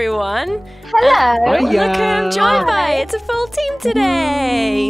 everyone. Hello. Hiya. Look who I'm joined by. It's a full team today.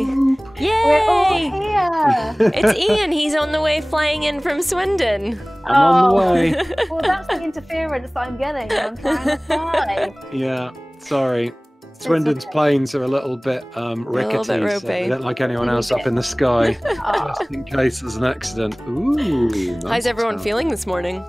Yay! We're all Yay! here. It's Ian. He's on the way flying in from Swindon. I'm on the Oh. way. well, that's the interference that I'm getting. I'm trying to fly. Yeah, sorry. Swindon's okay. planes are a little bit um, A little rickety, bit so they don't like anyone else up in the sky, Oh. just in case there's an accident. Ooh. How's everyone sound. feeling this morning?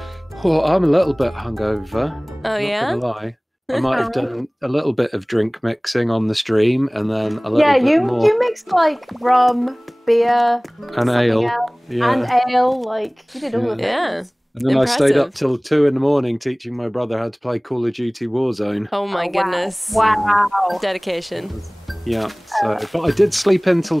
Well, I'm a little bit hungover. Oh not yeah. Lie. I might have done a little bit of drink mixing on the stream, and then a little Yeah, bit you more you mixed like rum, beer, and ale. else, Yeah, and ale. Like you did all of it. Yeah. And then I stayed up till two in the morning teaching my brother how to play Call of Duty Warzone. Oh my Oh, goodness. Wow. Dedication. Yeah, so but I did sleep until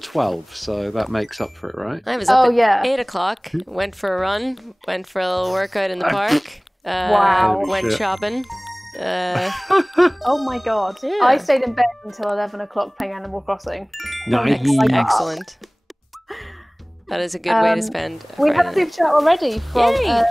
twelve, so that makes up for it, right? I was up Oh at yeah. eight o'clock. Went for a run. Went for a little workout in the park. Uh, Wow. Went shit. shopping. Uh, Oh my god. Yeah. I stayed in bed until eleven o'clock playing Animal Crossing. Nice. Like- excellent. That is a good way to Um, spend. We have a Friday super chat already from Yay. uh,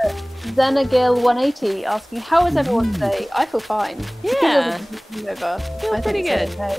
Zenagil180 asking, How is everyone today? I feel fine. Yeah. Over. Feel I pretty good. okay.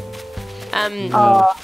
Um, Yeah. Oh,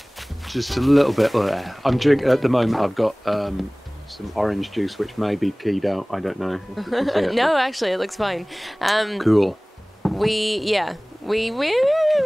Just a little bit. uh, I'm drinking at the moment. I've got um, some orange juice, which may be peed out. I don't know. if you can see it. no, actually, it looks fine. Um, Cool. we yeah, we we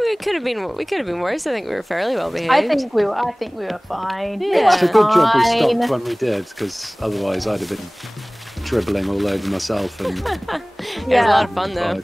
we could have been we could have been worse. I think we were fairly well behaved. I think we were. I think we were fine. We Yeah. It's a good job we stopped when we did, because otherwise I'd have been dribbling all over myself. And it was a lot of fun though.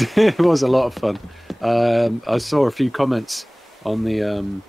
it was a lot of fun. Um, I saw a few comments on the um,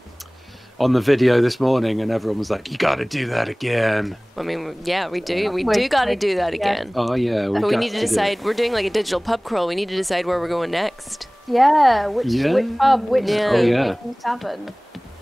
on the video this morning, and everyone was like, "You got to do that again." I mean, yeah, we do. We We're- do got to do that yeah. again. Oh yeah, But we got need to do it. decide. We're doing like a digital pub crawl. We need to decide where we're going next. Yeah, which, Yeah. which pub, which Yeah. Oh, thing, yeah. which tavern.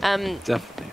Um, Definitely.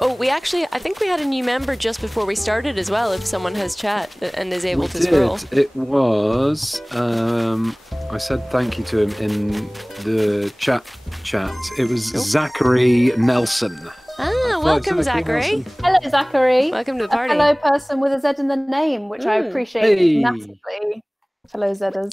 oh, we actually, I think we had a new member just before we started as well. If someone has chat and is able we to did. scroll. It was. Um, I said thank you to him in the chat. Chat. It was Oh. Zachary Nelson. Ah, welcome, Zachary. Nelson. Hello, Zachary. Welcome to the A party. fellow person with a Z in the name, which I Mm. appreciate Hey. massively. Fellow Zedders.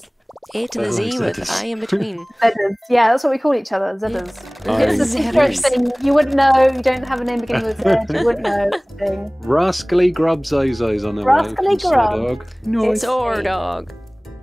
A to the Oh, Z with Zedders. I in between. Zedders. Yeah, that's what we call each other, Zedders. Oh, It's a Zedders. secret thing. You wouldn't know. You don't have a name beginning with Z. You wouldn't know. It's a thing. Rascally Grub Zozos on the Rascally Grub. Swordog. No, It's- Or dog.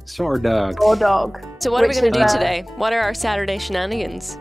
Swordog. Or dog. So what are we going to do uh, today? What are our Saturday shenanigans?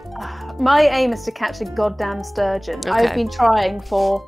My aim is to catch a goddamn sturgeon. Okay. I've been trying for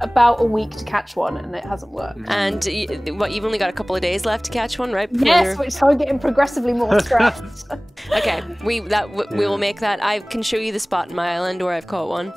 about a week to catch one, and it hasn't worked. And y- what? You've only got a couple of days left to catch one, right? before Yes, you're- which so I'm getting progressively more stressed. Okay, we that w- we Yeah. will make that. I can show you the spot in my island where I've caught one.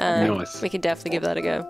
Um, Nice. We can definitely give that a go.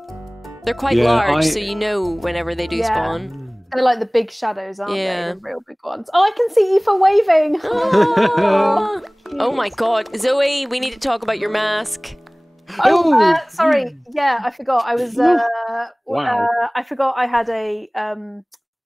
They're quite Yeah, large, I- so you know whenever they do Yeah. spawn. They're like the big shadows, aren't Yeah. they? The real big ones. Oh, I can see Aoife waving. Oh, oh my god, Zoe, we need to talk about your mask. Oh, Oh. uh, sorry. Yeah, I forgot. I was. Uh, Wow. uh, I forgot I had a. Um,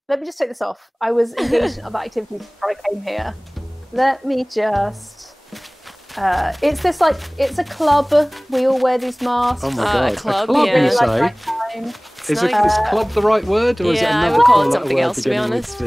let me just take this off. I was engaged in other activities before I came here. Let me just. Uh, it's this like it's a club. We all wear these masks. Oh my Uh, god. a club, club, yeah. you Really like say? nighttime. Is, it, nice. is club the right word, or is it Yeah, I another would call it something else, to be honest.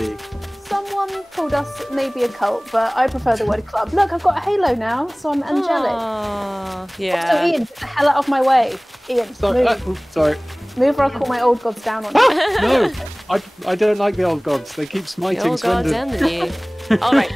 With C? Someone called us maybe a cult, but I prefer the word club. Look, I've got a halo now, so I'm angelic. Aw, So yeah. Ian, get the hell out of my way. Ian, Sorry, move, uh, sorry. move or I'll call my old gods down on you. No, I, I don't like the old gods. They keep The smiting old gods and the new. All right,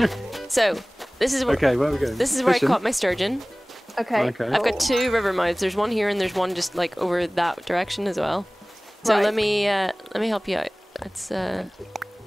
so this is where Okay, where are we going? this is where Fishing? I caught my sturgeon. Okay. Okay. I've got two river mouths. There's one here and there's one just like over that direction as well. So Right. let me uh, let me help you out. That's uh,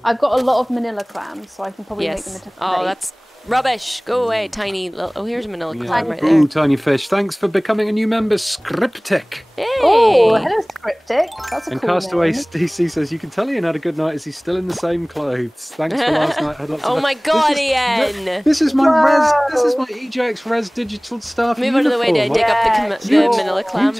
I've got a lot of manila clams, so I can probably make them yes. into Oh, bait. that's rubbish. Go away, tiny. Little, oh, here's a manila Yeah. clam right Ooh, there. tiny fish. Thanks for becoming a new member, Scriptic. Hey. Oh, hello, Scriptic. That's a And cool Castaway name. DC says, You can tell Ian had a good night as he's still in the same clothes. Thanks for last night. Had lots Oh of my This God, is- Ian! This is my res. This is my EGX Rezzed Digital Staff. Move out of the way to uniform. dig up the, Yeah, com- you- the manila clam, You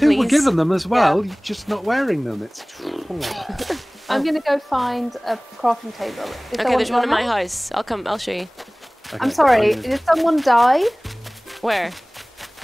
two please. were given them as well. You're just not wearing them. It's. I'm going to go find a crafting table. Is Okay, there's one in my house? house. I'll come. I'll show you. I'm sorry, did someone die? Where?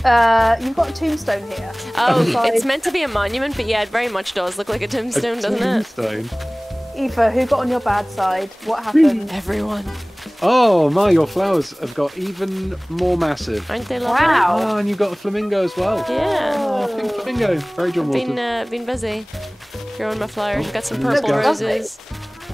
Uh, you've got a tombstone here. Oh, it's meant to be a monument, but yeah, it very much does look like a tombstone, doesn't it? Tombstone. Aoife, who got on your bad side? What happened? Everyone. Oh my, your flowers have got even more massive. Aren't they lovely? Wow. Oh, and you've got a flamingo as well. Yeah. Oh, pink flamingo. Very John Been Walton. uh, been busy growing my flowers. Got some purple go. roses.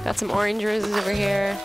Got some orange roses over here.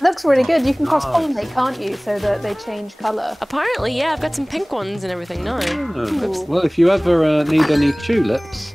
Looks really good. You can cross pollinate, can't you? So that they change colour. Apparently, yeah, I've got some pink ones and everything now. Oh, well, if you ever uh, need any tulips,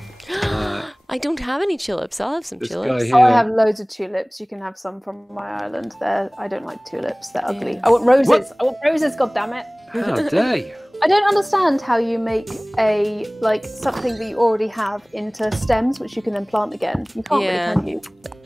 I don't have any tulips. I'll have some this tulips. guy here. Oh, I have loads of tulips. You can have some from my island. They're I don't like tulips. They're ugly. Yeah. I want roses. What? I want roses. God damn it! How dare you? I don't understand how you make a like something that you already have into stems, which you can then plant again. You can't Yeah. really, can you?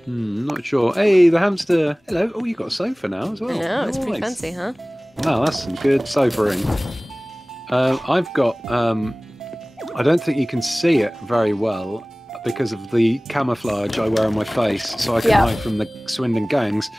Hmm, not sure. Hey, the hamster. Hello. Oh, you got a sofa now as well. I know, it's pretty fancy, huh? Wow, that's some good sobering. Um, I've got. Um, I don't think you can see it very well because of the camouflage I wear on my face, so I can Yeah. hide from the Swindon gangs.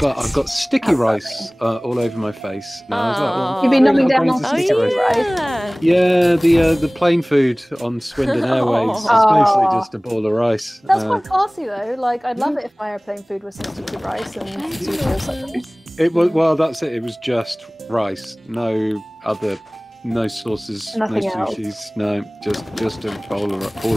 But I've got sticky rice uh, all over my face now as well. Aw. You've been Really numbing down upgraded on to Oh, sticky rice. yeah. Yeah, the uh, the plane food on Swindon Airways is basically just a ball of rice. That's Uh, quite classy though. Like I'd love it if my airplane food was substitute rice and sushi or it was well, that's it. It was just rice, no other, no sauces, Nothing no else. sushis, no, just just a bowl of bowl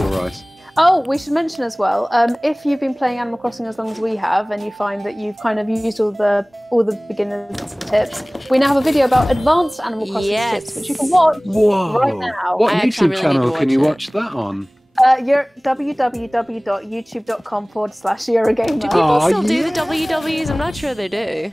of rice. Oh, we should mention as well. Um, if you've been playing Animal Crossing as long as we have, and you find that you've kind of used all the all the beginners tips, we now have a video about advanced Animal Crossing Yes. tips, which you can watch. Whoa! Right now. What I YouTube really channel can you watch watch that on? Uh, you're www.youtube.com forward slash Eurogamer. Do people Aw, still do yeah. the WWs? I'm not sure they do.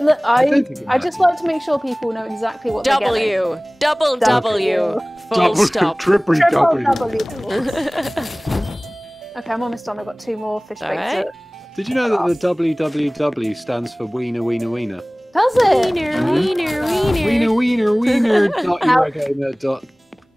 Look, I, don't think it I just like to make sure people know exactly what they're getting. W. Double W. W. Full stop. triple Triple W. W. okay, I'm almost done. I've got two more fish All bakes. right. to- Did you know that the www stands for Wiener Wiener Wiener? Does it? Wiener, Mhm. wiener, wiener. Wiener Wiener Wiener dot Eurogamer dot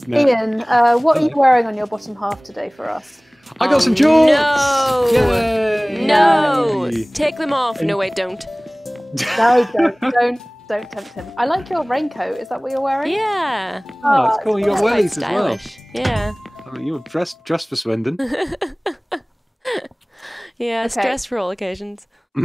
net. Ian, uh, what are you wearing on your bottom half today for us? I got Oh, some jewels. no. Yay! No! Take them off. No, wait, don't. No, don't, don't, don't tempt him. I like your raincoat. Is that what you're wearing? Yeah. Oh, it's cool. You got It's quite wellies as well. stylish. Yeah. I mean, you're dressed dressed for Swindon. Yeah, it's Okay. dressed for all occasions.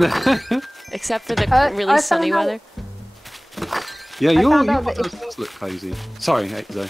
Except for the Uh, really I sunny found weather. your found your out that does if- does look cozy. Sorry, hey, Zoe.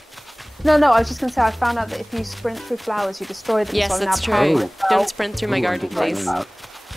No, no, I was just going to say I found out that if you sprint through flowers, you destroy them. Yes, so that's true. Oh. Don't sprint through my Ooh, I garden, please. that.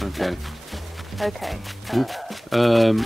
Okay. Okay. Um,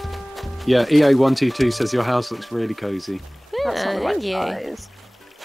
yeah, EA122 says your house looks really cozy. That's not Yeah, the right thank you. size.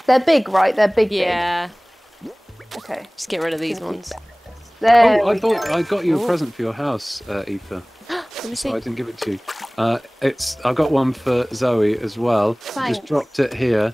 They're big, right? They're big, Yeah. big. Okay. Just get rid of these ones. There oh, I thought go. I got you a Ooh. present for your house, uh, Aoife. Let me So see. I didn't give it to you. Uh, it's I got one for Zoe as well. Thanks. Just dropped it here.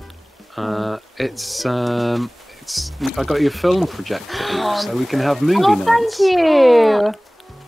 Uh, it's um, it's I got you a film projector, Eve, so we can have movie Oh, nights. thank you.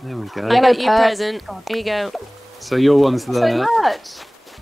There we go. I got you a present. Here you go. So your one's there. So there. much.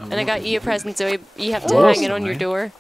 Oh, and I got you a present, so you have to Oh, hang it on your door.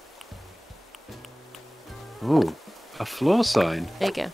Oh, a floor sign. There you go.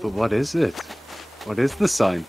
But what is it? What is the sign?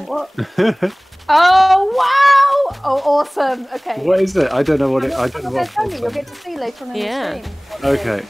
What? oh wow! Oh, awesome. Okay. What is it? I don't know what it. I don't know I'm what. gonna tell you. You'll get to see later on in Yeah. the stream. Okay.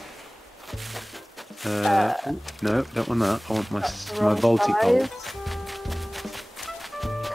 Uh, ooh, no, don't want that. I want my That's my wrong vaulting pole.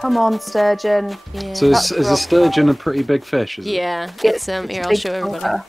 Come on, sturgeon. Yeah. So is, is a sturgeon a pretty big fish? Is it? yeah. Get- It's um. Here, I'll show everybody. chunker.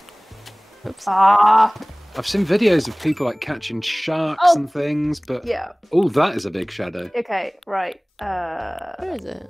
Oops. Ah, I've seen videos of people like catching sharks Oh. and things, but yeah. oh, that is a big shadow. Okay, right. Uh, Where is it?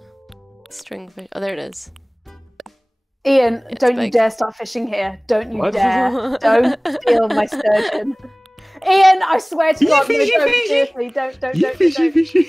String fish. Oh, there it is. Ian, It's don't you dare start fishing here. Don't you What? dare. don't steal my sturgeon. Ian, I swear to God, no, don't, seriously, don't, don't, don't, don't.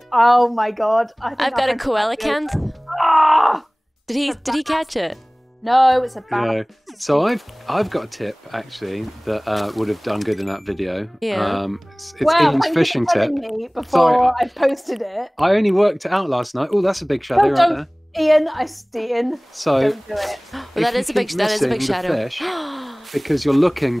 Oh my God. I think I've got a went- coelacanth. Ah! Did he? Did he catch it? No, it's a bat. No. So I've I've got a tip actually that uh, would have done good in that video. Yeah. Um, it's it's Well, Ian's thank you for fishing tip. me before Sorry. I posted it. I only worked it out last night. Oh, that's a big shadow No, right don't. there. Ian, I stay in. So don't do it. Well, if that you a big. keep That is a big missing the shadow. fish, because you're looking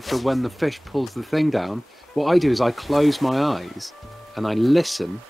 for when the fish pulls the thing down. What I do is I close my eyes and I listen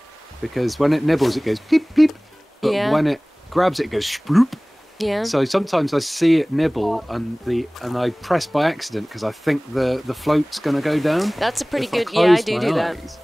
because when it nibbles, it goes peep peep, but Yeah. when it grabs it, it goes sploop. yeah. So sometimes I see it nibble and the and I press by accident because I think the the float's going to go down. That's a pretty If I good. Yeah, I close do my do that. eyes,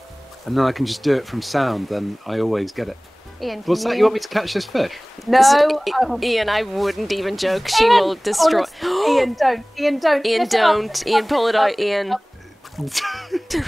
And then I can just do it from sound. Then I always get it. Ian, can What's that? You want me to catch this fish? No. I- oh. Ian, I wouldn't even joke. She Ian, will destroy. honest- Ian, don't. Ian, don't. Ian, Lift don't. Ian, pull it out. up. Ian.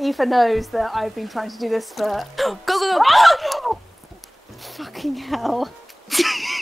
Aoife knows that I've been trying to do this for. Oh, Go, go, go. Oh! Fucking hell.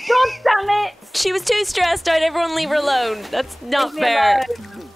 God damn it! She was too stressed out. Everyone leave her alone. That's not Leave fair. alone.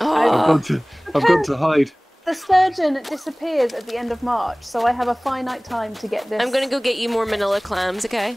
I've Oh, gone to. I've gone to hide. The sturgeon disappears at the end of March, so I have a finite time to get this. I'm gonna go get you more manila clams, okay?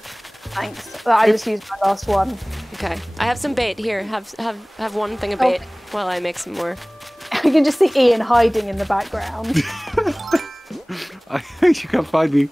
Thanks. I just used my last one. Okay. I have some bait here. Have have have one thing of Oh. bait while I make some more. I can just see Ian hiding in the background. I, think you can't find me.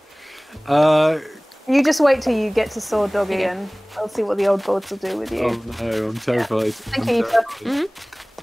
Uh, you just wait till you get to Swordog Okay. Ian. I'll see what the old gods will do with you. oh no, I'm terrified. Thank I'm you, Aoife. terrified.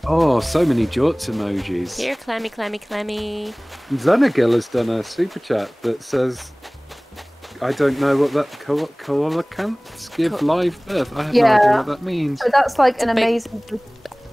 Oh, so many jorts emojis. Here, clammy, clammy, clammy. Xenagil has done a super chat that says, "I don't know what that coelacanth give Co- live birth. I have Yeah. no idea what that means." So that's like an big- amazing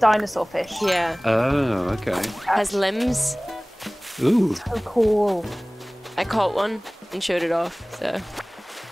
dinosaur fish. Yeah. Oh, okay. Has limbs. Ooh, So cool. I caught one and showed it off. So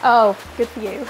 Oh, good for you.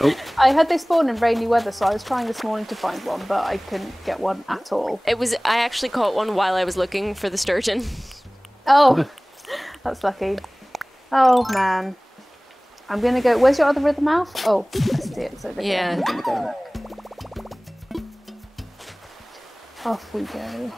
Oh, I had they spawn in rainy weather, so I was trying this morning to find one, but I couldn't get one at all. it was. I actually caught one while I was looking for the sturgeon. Oh, that's lucky. Oh man, I'm gonna go. Where's your other river mouth? Oh, I see it. It's over here. Yeah. I'm gonna go look. Off we go.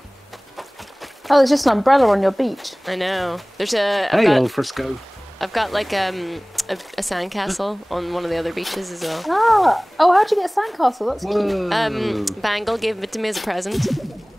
Oh, there's just an umbrella on your beach. I know. There's a. I've hey, got, old Frisco. I've got like um a, a sandcastle on one of the other beaches as well. Ah, oh, how'd you get a sandcastle? That's cute. Um, Bangle gave it to me as a present.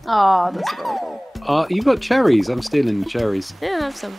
Oh, that's adorable. Uh, you've got cherries. I'm stealing cherries. Yeah, I have some.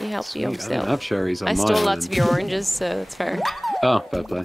You help you Sweet, I don't have cherries on I my stole lots of your oranges, so that's fair. Oh, fair play.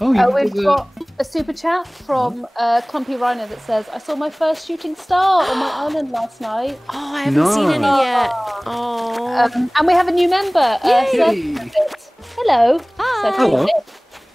Oh, you Uh, we've the- got a super chat from uh, Clumpy Rhino that says, "I saw my first shooting star on my island last night." Oh, I haven't seen any yet. Oh. Um, and we have a new member, uh, Sir Yay. Kilobit. Hello. Hi. Sir Hello.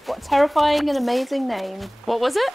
What a terrifying and amazing name. what was it?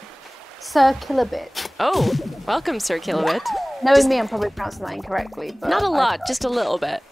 Sir Kilobit. Oh, welcome, Sir Kilobit. Knowing me, I'm probably pronouncing that incorrectly. But Not a lot, just a little bit.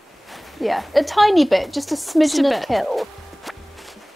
yeah, a tiny bit, just a smidgen bit. of kill.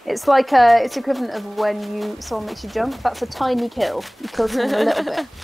It's like uh, it's equivalent of when you someone makes you jump. That's a tiny kill. You kill someone a little bit.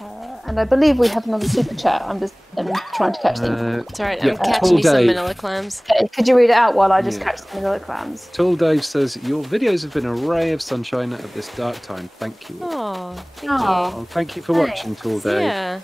Uh, and I believe we have another super chat. I'm just I'm trying to catch them. Uh, It's alright, Yeah, I'm catching Paul you some manila clams. Okay, could you read it out while I just Yeah. catch the manila clams? Tall Dave says, Your videos have been a ray of sunshine at this dark time. Thank you. Oh, thank Aw. Oh, thank you for Thanks. watching, Tall. Dave. Yeah.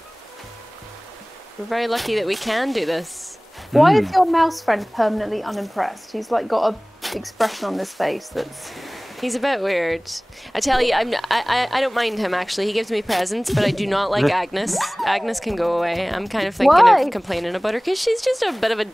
We're very lucky that we can do this. Why Hmm. is your mouse friend permanently unimpressed? He's like got a expression on his face that's He's a bit weird. I tell you, I'm, I, I, I don't mind him actually. He gives me presents, but I do not like Agnes. Agnes can go away. I'm kind of thinking Why? of complaining about her because she's just a bit of a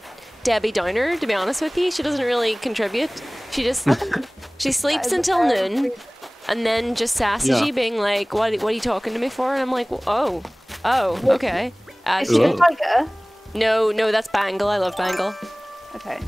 Debbie Downer, to be honest with you. She doesn't really contribute. She just she sleeps until noon, and then just sasses Yeah. being like, "What? What are you talking to me for?" And I'm like, "Oh, oh, okay." As Is she a tiger? No, no, that's Bangle. I love Bangle. Okay.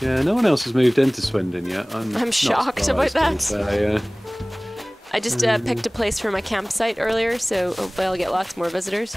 Yeah, no one else has moved into Swindon yet. I'm, I'm shocked about surprised, to be that. fair, yeah. I just uh, picked a place for my campsite earlier, so hopefully I'll get lots more visitors.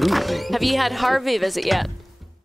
Ooh. Have you had Harvey visit yet?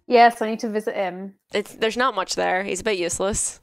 Yes, I need to visit him. It's, there's not much there. He's a bit useless.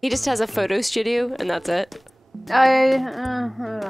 He just has a photo studio, and that's it. I, uh, I don't know.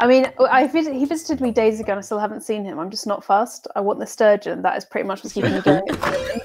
I mean, I vis- he visited me days ago and I still haven't seen him. I'm just not fast. I want the sturgeon. That is pretty much what's keeping me going.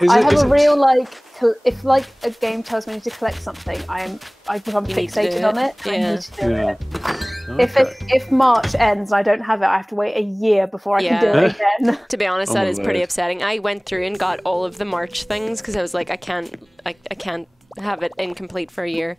Is I it- have is a it- real like, if like a game tells me I need to collect something, I am I become You need to do fixated it. on it. I Yeah. need to do Yeah. it. If Okay. it if March ends and I don't have it, I have to wait a year before I can do it again. To be honest, Oh that my is pretty word. upsetting. I went through and got all of the March things because I was like, I can't, I, I can't have it incomplete for a year.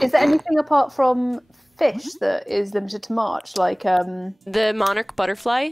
Is there anything apart from fish that is limited to March? Like um The monarch butterfly,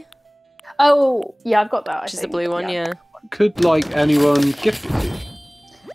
oh yeah, I've got that. I which is the blue one, yeah. Could like anyone gift it?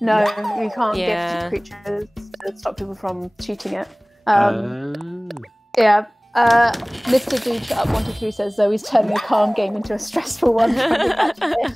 No, you can't Yeah. gift creatures to stop people from cheating it. Um, Ah. Yeah. Uh, Mr. Dude Shut Up 123 says Zoe's turning a calm game into a stressful one. uh,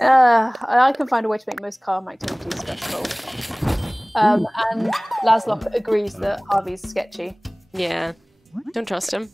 I can find a way to make most calm activities stressful. Um, and Laszlo agrees that Harvey's sketchy. Yeah. Don't trust him.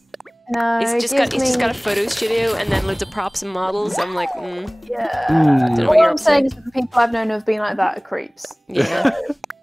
No, He's just got gives he's just got a photo studio and then loads of props and models. I'm like, mm, Yeah. Don't know All what I'm up to. saying is that the people I've known who have been like that are creeps. Yeah.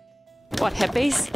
what hippies?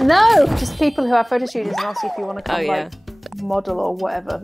No, just people who have photo studios and ask you if you want to come Oh, yeah. like model or whatever.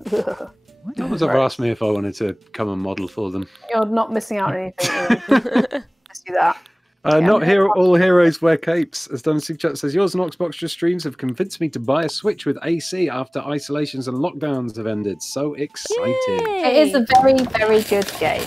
No one's ever asked me if I wanted to come and model for them. You're not missing out on anything. Ian. Let's do that. Uh, Yeah, not I'm hero, all heroes wear capes. As Done Super Chat says, yours and Xbox streams have convinced me to buy a Switch with AC after isolations and lockdowns have ended. So excited! It is a very, very good game.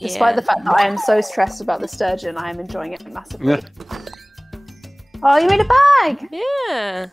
Despite Yeah. the fact that I am so stressed about the sturgeon, I am enjoying it massively. Yeah. Oh, you made a bag! Yeah.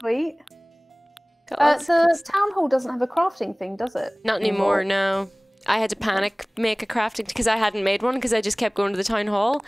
Sweet. Got Uh, lots the town hall doesn't have a crafting thing, does it? Not anymore. No. I had to panic make a crafting because I hadn't made one because I just kept going to the town hall.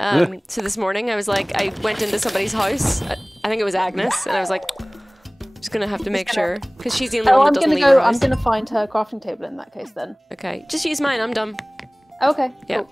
Um, So this morning I was like, I went into somebody's house. I, I think it was Agnes, and I was like, I'm just gonna have to make sure because she's the only Oh, one I'm that doesn't gonna leave go. her I'm gonna find her crafting table in that case then. Okay, just use mine. I'm done. Okay. Yeah. Cool.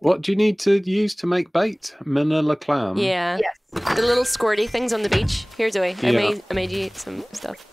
What do you need to use to make bait? Manila clam. Yeah. Yes. The little squirty things on the beach. Here, Zoe. I Yeah. made I made you some stuff.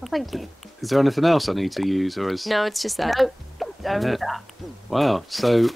Well, thank you. Is there anything else I need to use, or is No, it's just that. No, only that. wow? So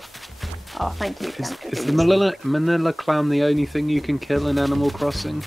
Oh, thank you. is, is the Manila Manila clam the only thing you can kill in Animal Crossing?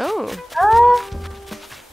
Oh, Uh,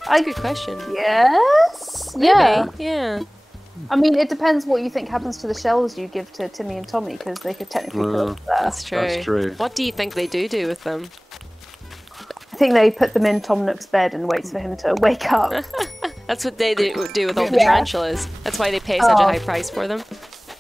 that's a good question. yes. Yeah. Maybe, Yeah. I mean, it depends what you think happens to the shells you give to Timmy and Tommy because they could technically Well, put. That's true. That's true. What do you think they do do with them? I think they put them in Tom Nook's bed and waits for him to wake up. That's what they do, do with all the Yeah. tarantulas. That's why they pay such a Oh. high price for them.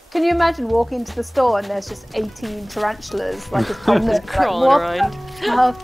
Can you imagine walking into the store and there's just 18 tarantulas like a Tom Nook Crawling what around. the?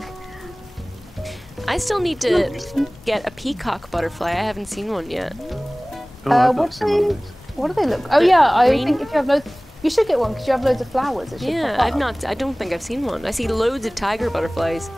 I still need to get a peacock butterfly. I haven't seen one yet. Oh, Uh, what do they- those. What do they look? Oh The yeah, I green? think if you have loads, you should get one because you have loads of flowers. It should Yeah, I've not. I don't think I've seen one. I see loads of tiger butterflies.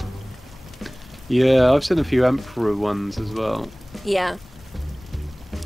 Yeah, I've seen a few emperor ones as well. Yeah.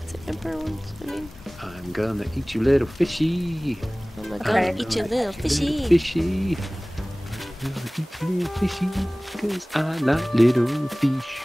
Is it emperor ones? I mean, I'm gonna eat you, little fishy. oh my god, Okay. eat your little Little fishy. fishy. Gonna eat you, little fishy, 'cause I like little fish.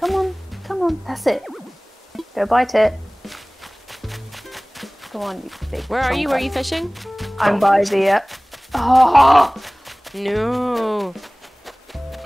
Come on, come on, that's it. Go bite it. Go on, you big. Where are you? Where are you fishing? I'm by the. Uh... Oh! No.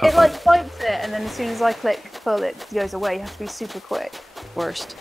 It like bites it, and then as soon as I click pull, it goes away. You have to be super quick. Worst.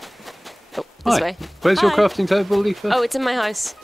Oh, this Hi. way. Where's your crafting table, Leafa? Oh, it's in my house.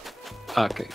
Okay.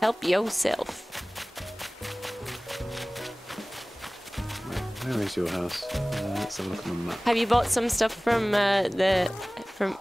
Help yourself. Where is your house? Uh, let's have a look on the map. Have you bought some stuff from uh, the from?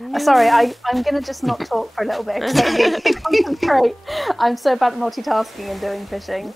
Uh, sorry, I, I'm gonna just not talk for a little bit. concentrate. I'm so bad at multitasking and doing fishing.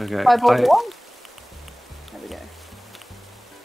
Okay. I bought I- one. There we go.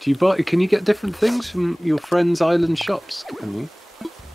do you buy? Can you get different things from your friends' island shops? Can you?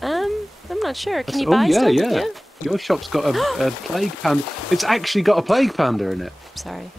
Um, I'm not sure. Can That's- you oh buy yeah, stuff? yeah, yeah. Your shop's got a, a plague panda. It's actually got a plague panda in it. Sorry.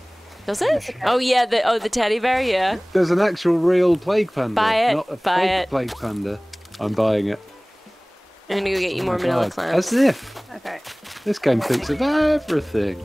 Does it? Oh yeah. The oh the teddy bear. Yeah. There's an actual real plague panda. Buy it, Not a buy fake it. plague panda. I'm buying it. I'm gonna go get you Oh more my manila clams. As if Okay. this game thinks of everything.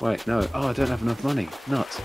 Wait, no. Oh, I don't have enough money. Nuts.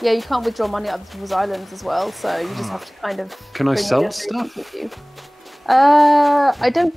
Yeah, you can't withdraw money out of people's islands as well, so you just have to kind of. Can I sell stuff? with you. Uh, I don't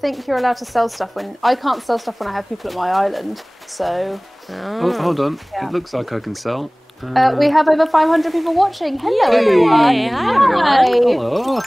think you're allowed to sell stuff when I can't sell stuff when I have people at my island. So Oh, hold on. Yeah. It looks like I can sell. uh, we have over 500 people watching. Hello, everyone. Yay, hi. Hello.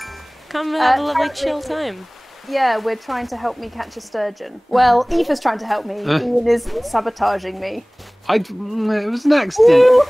Come have a Uh, lovely chill time. Yeah, we're trying to help me catch a sturgeon. Well, Aoife's trying to help me. Ian is sabotaging me. I. mm, It was an accident. Woo!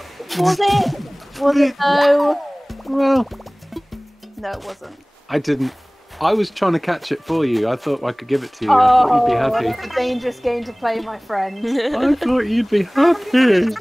Was it? Was it? No. Well, No, it wasn't. I didn't. I was trying to catch it for you. I thought I could give it to you. I thought you'd be happy. Oh, that's a dangerous game to play, my friend. I thought you'd be happy.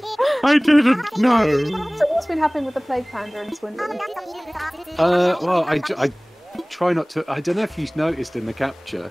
I didn't know. so, what's been happening with the plague panda in Swindon? Uh, well, I, I try not to. I don't know if you've noticed in the capture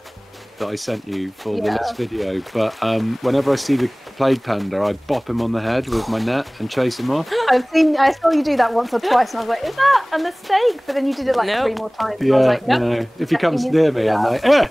that I sent you for the last video, but um, whenever I see the plague panda, I bop him on the head with my net and chase him off. I've seen, I saw you do that once or twice, and I was like, "Is that a mistake?" But then you did it like Nope. three more times. And I was Yeah, like, nope. no. If he comes near me, I'm like, eh!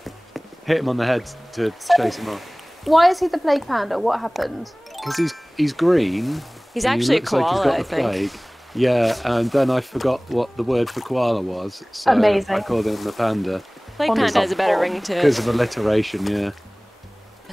hit him on the head to So- chase him off. Why is he the plague panda? What happened? Because he's he's green. He's and he actually a looks like he's koala, got I think. plague. Yeah, and then I forgot what the word for koala was. So Amazing. I called him the panda Plague On Panda has a better ring to it. because of alliteration. Yeah.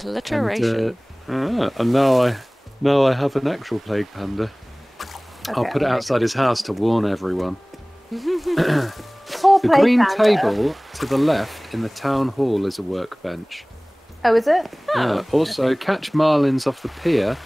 Alliteration. And, uh, ah, and now I now I have an actual plague panda. I'll Okay, put it outside his house to warn everyone. Poor The green Panda. table to the left in the town hall is a workbench. Oh, is it? Yeah. Also, catch marlins off the pier.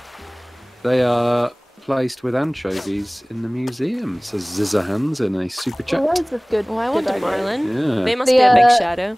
They are placed with anchovies in the museum. Says Zizahans in a super chat. Loads of good. Oh, I good want a ideas. marlin. Yeah. They must The, be a big uh, shadow.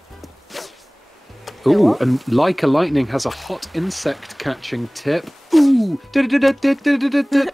Ooh, and like a lightning has a hot insect catching tip. Ooh,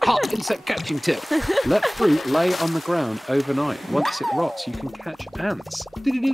hot insect catching tip. Let fruit lay on the ground overnight. Once it rots, you can catch ants.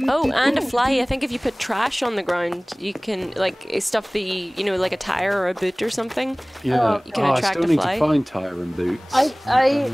Oh, and a fly. I think if you put trash on the ground, you can like stuff the you know like a tire or a boot or something. Yeah. You can oh, I attract still a need to find tire and boots. I, I,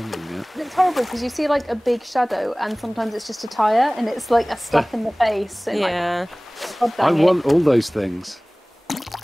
it's horrible because you see like a big shadow, and sometimes it's just a tire, and it's like a slap in the face. Yeah. Like, I it. want all those things.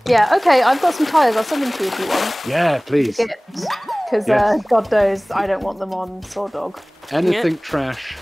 Yeah. Okay. I've got some tires. I'll send them to you if you want. Yeah, please. Because Yes. uh, God knows I don't want them on Swordog. Anything trash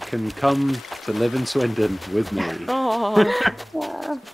can come to live in Swindon with me. Oh. Yeah.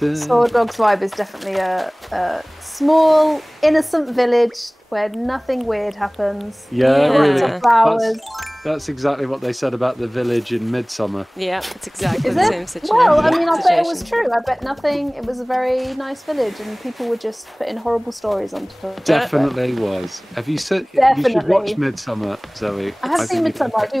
Sword Dog's vibe is definitely a, a small, innocent village where nothing weird happens. Yeah, Yeah. really. Lots Lots of of flowers. That's, that's exactly what they said about the village in Midsommar. yeah, it's exactly Is the it? same situation. Well, I mean, I bet it was true. I bet nothing. It was a very nice village, and people were just putting horrible stories onto it. Definitely was. Have you seen? You should watch Midsommar, Zoe. I haven't seen Midsommar. I do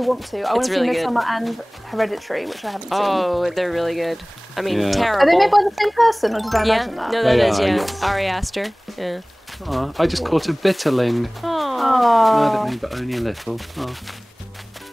want to. I want to really see good. Midsommar and Hereditary, which I haven't seen. Oh, they're really good. I mean, Yeah. Are they made by the same person, or did I yeah, imagine that? no, They that is are, yeah. yes. Ari Aster. Yeah. Aw, I just caught a bitterling. Oh. Mad at Oh, me, but only a little. Oh.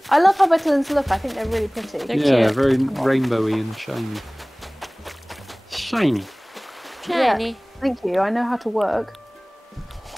I love how bitterlings look. I think they're really pretty. They're Yeah, cute. very rainbowy and shiny. Shiny. Shiny. Thank you. I know how to work.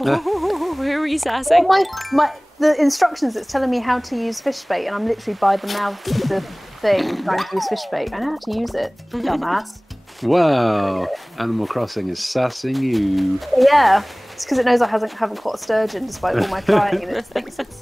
Uh. Who are you Well, sassing? my, my the instructions it's telling me how to use fish bait, and I'm literally by the mouth of the thing trying to use fish bait. I know how to use it, dumbass. Wow. Animal Crossing is sassing you. Yeah, it's because it knows I hasn't haven't caught a sturgeon despite all my trying, and it thinks it's.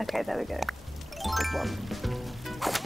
Okay, there we go.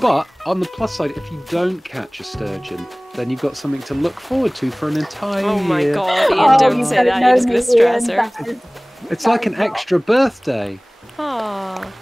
But on the plus side, if you don't catch a sturgeon, then you've got something to look forward to for an entire year. Oh my year. god, oh, Ian, Oh, don't you say that. know It's me, gonna stress her. That is- It's like an extra birthday. Oh.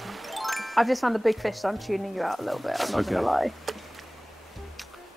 I've just found a big fish, so I'm tuning you out a little bit. I'm not Okay. gonna lie.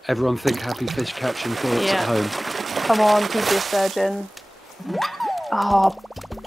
Everyone think happy fish catching thoughts Yeah. at home. Come on, keep your sturgeon. Oh,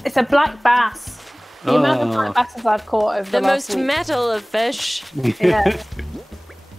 it's a black bass. The amount of Oh. black basses I've caught over the, The last most week. metal of fish. Yeah.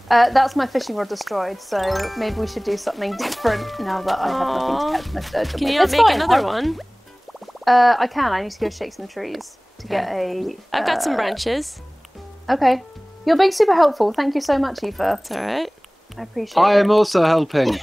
Uh, that's my fishing rod destroyed, so maybe we should do something different now that I have Aw. nothing to catch my sturgeon Can with. you not It's make fine, another one? Uh, I can. I need to go shake some trees to get a. I've got some uh, branches. Okay. You're being super helpful. Thank you so much, Aoife. It's alright. I appreciate I it. I am also helping.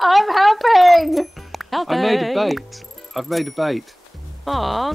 I'm helping! Help I made a bait. I've made a bait. Aw.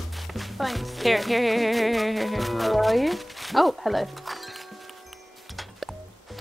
Thanks. Here, here, here, here, here, here, here. Where are you? Oh, hello.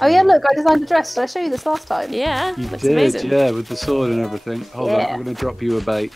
Oh yeah, look, I designed a dress. Did I show you this last time? Yeah, You looks did, amazing. yeah, with the sword and everything. Hold on, I'm going to drop you a bait.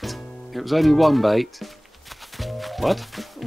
It was only one bait. What?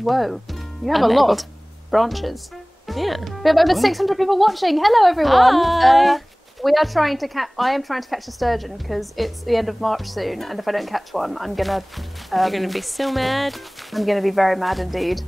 Whoa. You have I a bet. lot of branches. Yeah. We have over What? 600 people watching. Hello, everyone. Hi. Uh, we are trying to catch. I am trying to catch a sturgeon because it's the end of March soon, and if I don't catch one, I'm gonna. Um, You're gonna be so mad. I'm gonna be very mad indeed.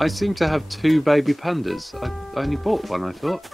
I seem to have two baby pandas. I I only bought one, I thought.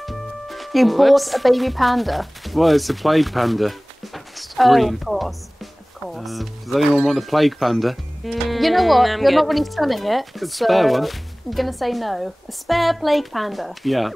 You Whoops. bought a baby panda. Well, it's a plague panda. It's Oh, green. of course, of course. Uh, does anyone want a plague panda? you know what? Mm, I'm You're not really selling it. Could so spare one. I'm gonna say no. A spare plague panda. Yeah.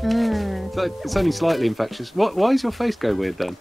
Mm. So it's only slightly infectious. What? Why does your face go weird then?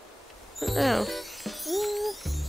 Oh.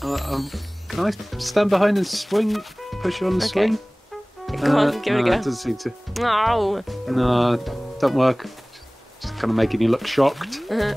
Uh, um, can I stand behind and swing? Push you on the Okay. swing? Come Uh, on, give no, it a go. It doesn't seem to. Oh. No, don't work. Just kind of making you look shocked. Uh-huh.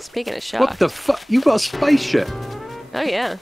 Speaking of shock. What the fuck? You've got a spaceship? Oh yeah.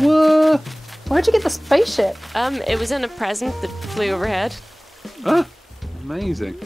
What? Where'd you get the spaceship? Um, it was in a present that flew overhead. Ah, amazing.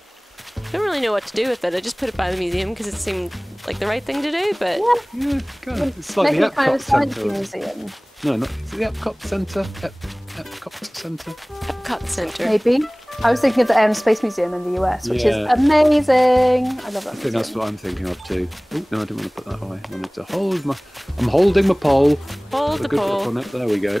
I don't really know what to do with it. I just put it by the museum because it seemed like the right thing to do. But Yeah, God, it's like Making the it kind of science Centre. museum. No, not is it the Epcot Centre. Ep- Epcot Centre? Epcot Center. Maybe. I was thinking of the Air and Space Museum in the US, which Yeah. is amazing. I love that I think museum. that's what I'm thinking of too. Oh no, I didn't want to put that away. I wanted to hold my. I'm holding my pole. Hold the a good grip pole. on it. There we go.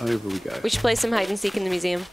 Over we go. We should play some hide and seek in the museum.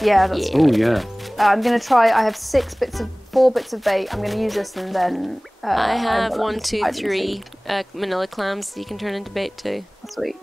Yeah, that's. Yeah. Oh yeah. Uh, I'm gonna try. I have six bits of four bits of bait. I'm gonna use this and then. Uh, I have one, two, three one, have two, hide and three seek. uh, manila clams that you can turn into bait too. Sweet.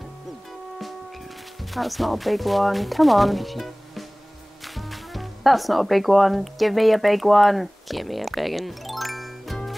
That's not a big one. Come on. That's not a big one. Give me a big one. Give me a big one.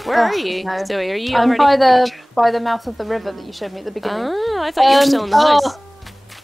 Where are you, no. Zoe? Are you I'm already? by the by the mouth of the river that you showed me at the beginning. Oh, I thought you were Um, still in the oh, house.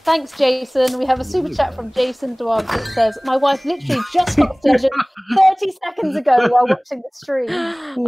Thanks, Jason. We have a super chat from Jason Dwag that says, "My wife literally just got sturgeon 30 seconds ago while watching the stream."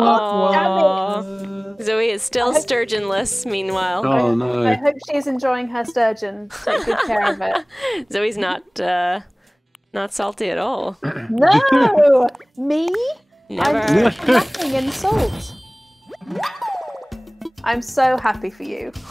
Aw. Zoe is still sturgeonless. Meanwhile, Oh I hope she is enjoying her sturgeon. Take good care of it. Zoe's not uh, not salty at all. No, me? Never. I'm nothing in salt. I'm so happy for you.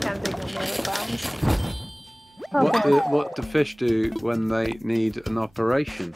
Can't dig more what do what do fish do when they need an operation?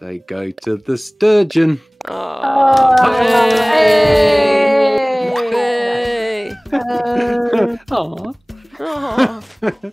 They go to the sturgeon. Oh, oh Hey! hey. Aw. Oh.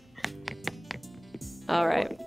All right.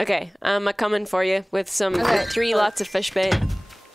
Okay, um, I'm coming for you with some Okay. three lots of fish bait.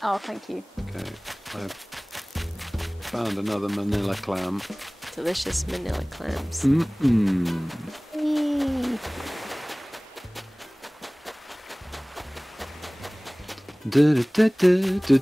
oh, thank you. Okay, I've found another manila clam. Delicious manila clams. Mm-mm. Whee!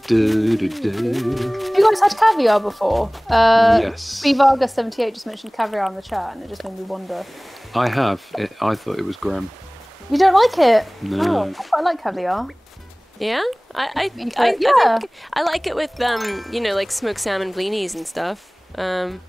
Du-du-du-du-du-du-du. You guys had caviar before? Uh, Yes. B Varga seventy eight just mentioned caviar in the chat, and it just made me wonder. I have. It, I thought it was Graham. You don't like it? No. Oh, I like caviar. Yeah, I I, think I, so, I, think I like it with um, you know, like smoked salmon blinis and stuff. Um,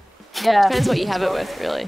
Yeah. depends what you have it with, really.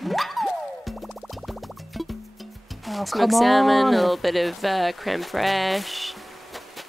Oh, Smoked come salmon, on. a little bit of uh, creme fraiche,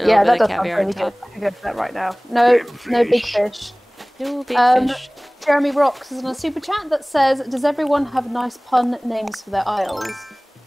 a Yeah, that bit does sound really good. I can go for that right now. No, no big fish. fish. No big Um, fish. Jeremy Rocks is on a super chat that says, "Does everyone have nice pun names for their isles?"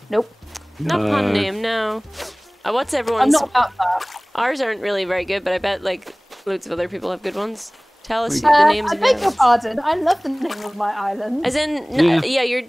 Nope. Not No. pun name, no. Uh, what's everyone's? I'm not about that. Ours aren't really very good, but I bet like loads of other people have good ones. Tell us Uh, the Uh, names I of beg your your pardon. I love the name of my island. As in, Yeah. yeah. your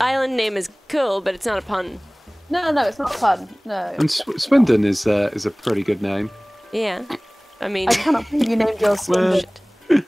island name is cool, but it's not a pun. No, no, it's not fun. No. And Sw- Swindon is uh, is a pretty good name. Yeah. I mean, I cannot believe you named yours Well-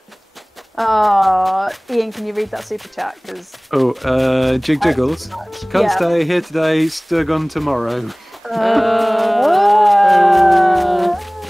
Swindon. Oh, Ian, can you read that super chat? Because Oh, uh, Jig Jiggles. Can't Yeah. stay here today, still gone tomorrow.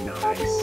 Nice.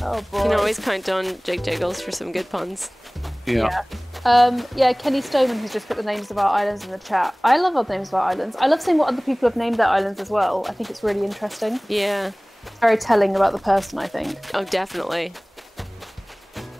Oh boy. you can always count on Jig Jiggles for some good puns. Yeah. Um, yeah, Kenny Stoneman has just put the names of our islands in the chat. I love our names of our islands. I love seeing what other people have named their islands as well. I think it's really interesting. Yeah. It's very telling about the person, I think. Oh, definitely.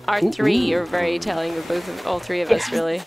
Our Ooh, three ooh. are very telling of both of all three of us, really.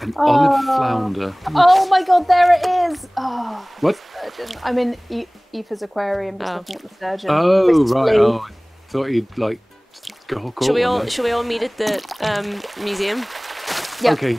An olive Oh. flounder. Oh my god, there it is! Oh, What? sturgeon. I'm in e- Aoife's aquarium just Oh. looking at the sturgeon. Oh, right. Oh, I thought you'd like go call Should we all then. should we all meet at the um, museum? Yeah. Okay.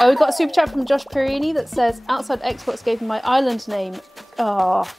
Oh, we got a super chat from Josh Perini that says Outside Xbox gave me my island name. Oh,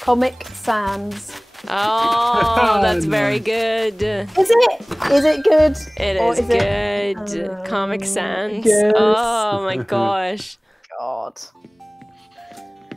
Comic Sans. Oh, oh, that's very good. Is it? Is it good? It is, is is it- good. Oh, Comic Sans. yes. Oh my gosh. God.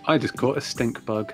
I just caught a stink bug.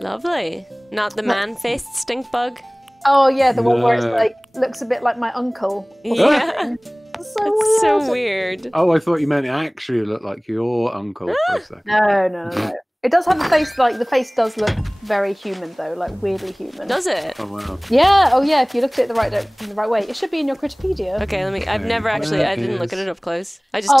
Lovely. Not the man faced stink bug. Oh yeah, the one where it's No. like looks a bit like my uncle. Yeah. It's so That's weird. so weird. Oh, I thought you meant it actually looked like your uncle for a second. No, no, no, no. It does have a face like the face does look very human though, like weirdly human. Does it? Oh wow. Yeah. Oh yeah. If you looked at it the right in the right way, it should be in your Critterpedia. Okay, let me. I've never actually. I didn't look at it up close. I just Oh,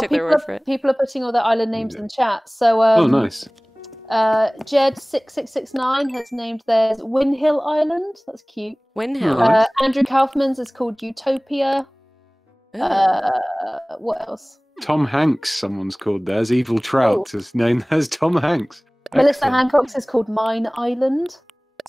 took their word are, for it. people are putting all their island names in chat. So um, Oh, nice. uh, Jed six six six nine has named theirs Windhill Island. That's cute. Windhill. Nice. Uh, Andrew Kaufman's is called Utopia. Ooh. Uh, what else? Tom Hanks, someone's called theirs. Evil Trout is named as Tom Hanks. Melissa Hancock's is called Mine Island.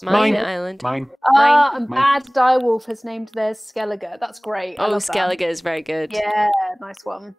Mine, Mine. Island. Mine. Ah, and Mine. Bad Direwolf has named theirs Skellige. That's great. I Oh, love that. Skellige is very good. Yeah, nice one.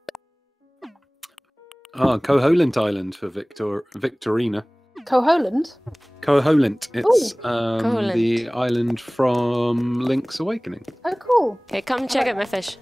Ah, Koholint Island for Victor Victorina. Koholland. Koholint. It's um, Koholint. the island from Link's Awakening. Oh, cool. Okay, come check out my fish.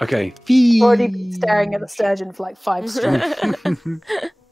Okay. Already been staring at the sturgeon for like five strokes.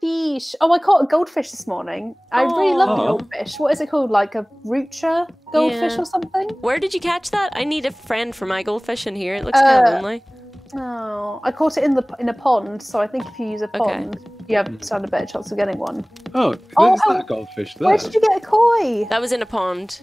Fish. Oh, I caught a goldfish this morning. I really love goldfish. What is it called? Like a rucha goldfish Yeah. or something? Where did you catch that? I need a friend for my goldfish in here. It looks kind Uh, of lonely. Oh, I caught it in the in a pond. So I think if you use a Okay. pond, you have stand a better chance of getting one. Oh, there's Oh, that goldfish there. Where did you get a koi? That was in a pond.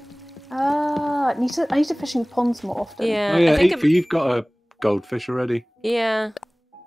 Ah, I need to I need to fish in ponds more often. Yeah. oh yeah, I think Aoife, you've got a goldfish already. yeah.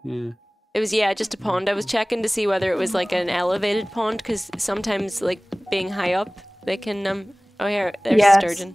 Yeah. It was yeah, just a pond. I was checking to see whether it was like an elevated pond because sometimes like being high up, they can um. Oh here, there's Yes. a sturgeon.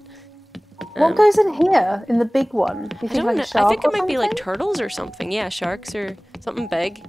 What Um, goes in here in the big one? Do you I think don't like know. shark I think it or might be like turtles or something. Yeah, sharks or something big.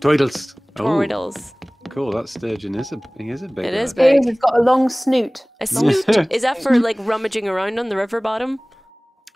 Turtles. Oh, Turtles. cool. That sturgeon is a he is a big. It is lad. It is, big. it's got a long snoot. A snoot. is that for like rummaging around on the river bottom?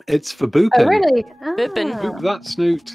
It's for booping. Oh, really? Bippin'. Ah. Boop that snoot.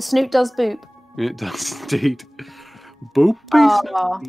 The snoot does boop. It does indeed. Boopy. Aw.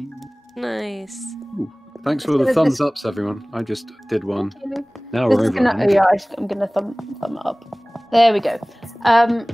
Nice. Thanks for the give it thumbs ups, everyone. I just did one. Now This we're over. gonna. Oh yeah, I should, I'm gonna thumb thumb up. There we go. Um,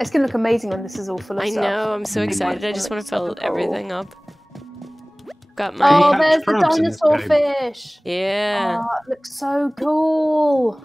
it's gonna look amazing when this is all full of I stuff. know. I'm so Mm. excited. I just want to fill everything up. Got my. Oh, there's the crabs in this dinosaur fish. Yeah. Oh, it looks so cool.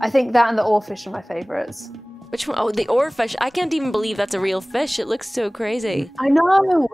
I think that and the oarfish are my favourites. Which one? Oh, the oarfish. I can't even believe that's a real fish. It looks so crazy. I know.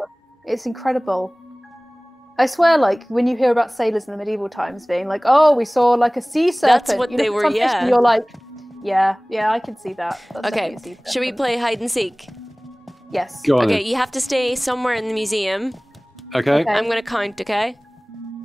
It's incredible. I swear, like when you hear about sailors in the medieval times being like, "Oh, we saw like a sea serpent," That's what you they look at were, some fish and yeah. You're like, "Yeah, yeah, I can see that." That's Okay. definitely a sea Should we play hide and seek? Yes. Go on. Okay, then. you have to stay somewhere in the museum. Okay. Okay. I'm gonna count. Okay.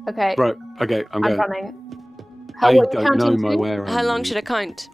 Okay. Right. Okay. I'm I'm going. running. I what, don't know counting my to? way around. How long should I count?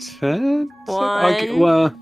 Ten. Okay, well,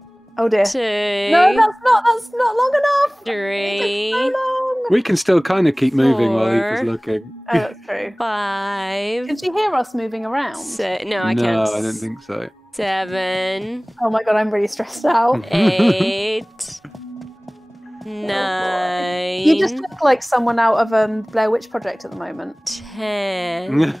Oh dear. Two. No, that's not. That's not long enough. Three. So long. we can still kind of keep moving while Aoife's Four. looking. Oh, that's true. Five. Can she hear us moving around? Si- no, I no, can't. No, I don't think so. Seven. Oh my god, I'm really stressed out. Eight. Nine. You just look like someone out of um, Blair Witch Project at the moment. Ten.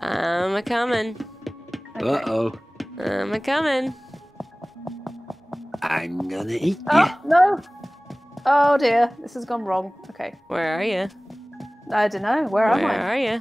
I'm a coming. Okay. uh oh. I'm a coming. I'm gonna eat you. Oh no! Oh dear, this has gone wrong. Okay, Where are you? I don't know. Where am I? Where are you?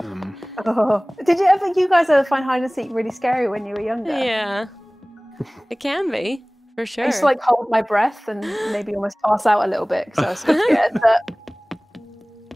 Um, Oh. Did you ever, you guys ever find hide and seek really scary when you were younger? Yeah. It can be, for sure. I used to like hold my breath and maybe almost pass out a little bit because I was so scared. But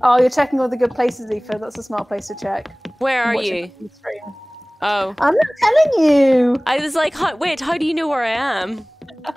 oh, you're checking all the good places, Aoife. That's a smart place to check. Where are you? on. Oh. I'm not telling you. I was like, how, wait, how do you know where I am?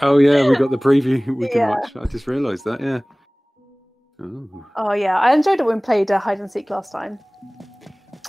oh yeah, we got the preview we can Yeah. watch. I just realised that. Yeah. Oh. Oh yeah, I enjoyed it when we played uh, hide and seek last time.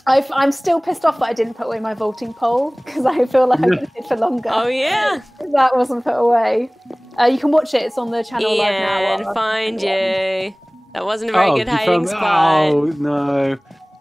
I've, I'm still pissed off that I didn't put away my vaulting pole because I feel like I could have did for longer. Oh, yeah. that wasn't put away. Uh, you can watch it. It's on the channel live now. Ian, find you. That wasn't a very oh, good hiding found- spot. Oh no.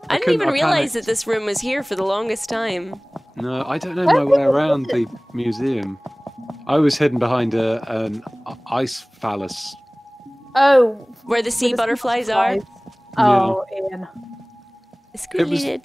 I didn't even I realize panicked. that this room was here for the longest time. No, I don't know my way around the museum. I was hidden behind a, an ice phallus. Oh, Where the sea with the butterflies are. Oh, Ian. It was- Excluded.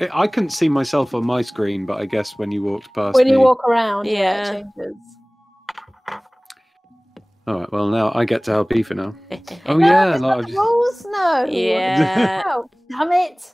I I couldn't see myself on my screen, but I guess when you walked past When me. you walk around, yeah, Yeah. it changes. All right, well now I get to help Aoife now. Oh No, yeah, it's like I the just, rules, no. Yeah. Oh, damn it.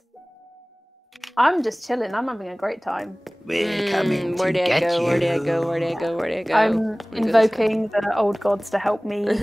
I'm just chilling. I'm having a great time. We're Mm, where do I go? Where do I go? Where do I go? Where do I go? I'm invoking the old gods to help me uh,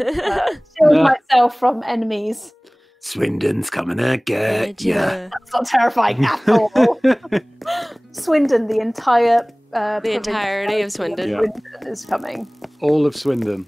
shield Yeah. myself from enemies. Swindon's coming to get Yeah. That's not terrifying at all. Swindon, the entire uh, The entirety of Swindon. Yeah. Swindon is coming. All of Swindon.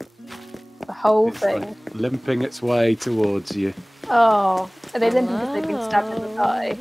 The whole It's thing. like limping its way towards you. Oh, are they limping because they've been stabbed in the thigh?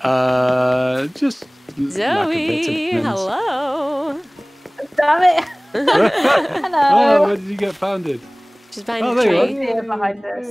Uh, just l- lack of Zoe, vitamins. hello. Damn it! hello. oh, where did you get founded? She's behind Oh, the there you are. tree. Here behind this.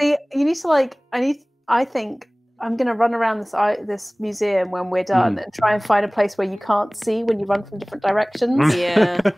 See, you need to like. I need. I think I'm gonna run around this I, this museum when we're done Hmm. and try and find a place where you can't see when you run from different directions. Yeah.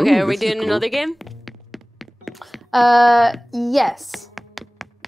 Okay, Ooh, are we doing cool. another game? Uh, yes.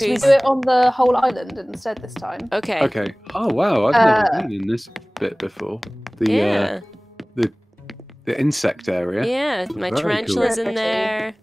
Should we do it on the whole island instead this time? Okay. Okay. Oh wow, I've Uh, never been in this bit before. The Yeah. uh, the insect area. Yeah. My Very tarantula's cool. in there.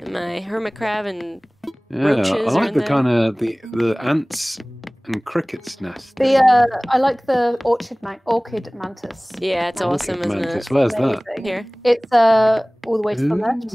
And my hermit crab and Yeah, roaches I are like in the kind of the the ants and crickets nest. The uh, I like the orchid man- orchid mantis. yeah, it's Orchid awesome, isn't mantis. it? Where's that? Here, It's uh all the way to the left.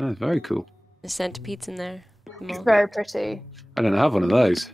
Ooh, that's very cool. the centipedes in there. Them all. It's very pretty. I don't have one of those.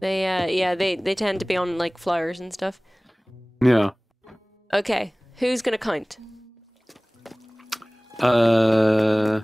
They uh, yeah, they they tend to be on like flowers and stuff. Yeah. Okay, who's gonna count? Uh,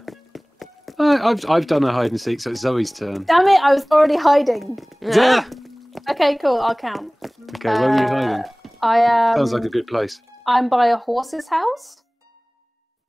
I, I've I've done a hide and seek, so it's Zoe's turn. Damn it! I was already hiding. Yeah. Okay, cool. I'll count. Okay, where are you Uh, hiding? I am. Sounds like a good place. I'm by a horse's house.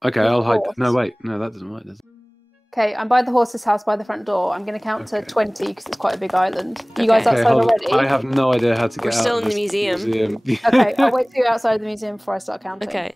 Okay, I'll hide. course. No, wait, no, that doesn't work. Does it? Okay, I'm by the horse's house by the front door. I'm going to count to 20 because it's quite a big island. You guys Okay, outside already? I have no idea how to get We're out. still in the this museum. Okay, I'll wait till you're outside the museum before I start counting. Okay.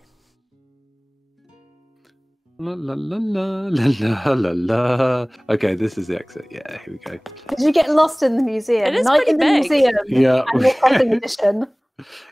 La la la la la la la la. Okay, this is the exit. Yeah, here we go. Did you get lost in the museum? It is Night pretty in the big. museum. Yeah. Animal Crossing edition.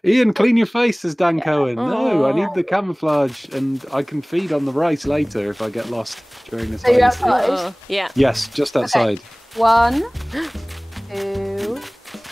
Ian, clean your face, says Dan Cohen. No, I need the oh. camouflage, and I can feed on the rice later if I get lost during this. So you're hide and seek. outside? Oh, yeah. Yes, just outside. One, two,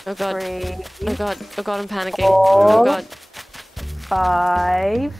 Oh god. three, Oh god. Oh god, I'm panicking. Four. Oh god. five,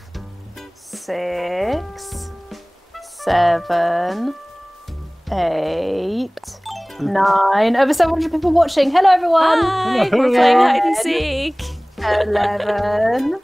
six, seven, eight, mm. nine. Over 700 people watching. Hello, everyone. Hi, Hello. we're playing hide and seek. 11,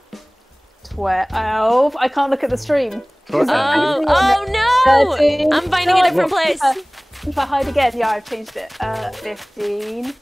12. I can't look at the stream. Twelve. Oh, oh no! 13. I'm finding a different place. I- If I hide again, yeah, I've changed it. Uh, 15,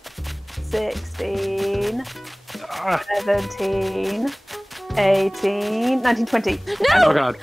16, Ah, 17, 18, 19, 20. oh god.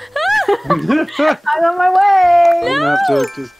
I'm I'm on my way. gonna have to just.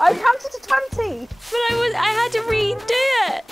I counted to 20. But I was I had to redo it.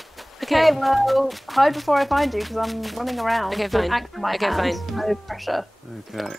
Okay, Okay. well, hide before I find you because I'm running around. Okay, with an fine. my Okay, hand. No pressure. Okay.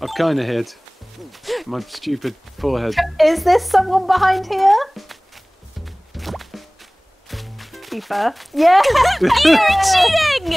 I've kind of hid my stupid forehead. Is this someone behind here? Keeper. Yeah. You're cheating!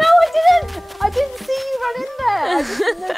no, I didn't. I didn't see you run in there. I just didn't know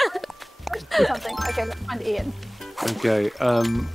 I should do something. Okay, let's find Ian. Okay. Um.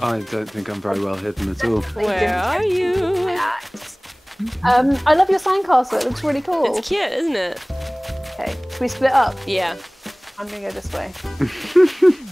I don't think I'm very well hidden at all. Where are you? Um, I love your sign sandcastle. It looks really cool. It's cute, isn't it? Okay, should we split up? Yeah. I'm gonna go this way.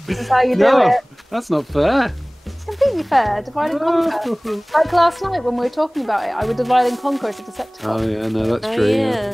this is how you do No, it. that's not fair. It's completely fair. Divide and conquer. Like last night when we were talking about it, I would divide and conquer as a Decepticon. Oh yeah, no, that's Oh true. yeah.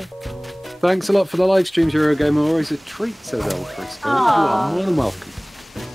Thanks a lot for the live streams, Eurogamer. Always a treat, says Elfris. You're more than welcome.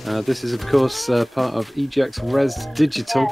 Uh, this is, of course, uh, part of EGX Rezzed Digital.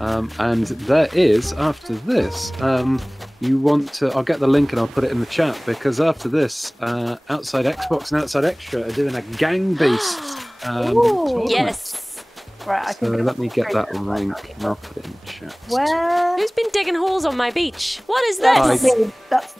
Um, and there is, after this, um, you want to. I'll get the link and I'll put it in the chat because after this, uh, Outside Xbox and Outside Xtra are doing a Gang Beast. Um, Ooh. Yes. Right, I So can. let me get that link and I'll put it in the chat. Where? Who's been digging holes on my beach? What is That's this? I- me. That's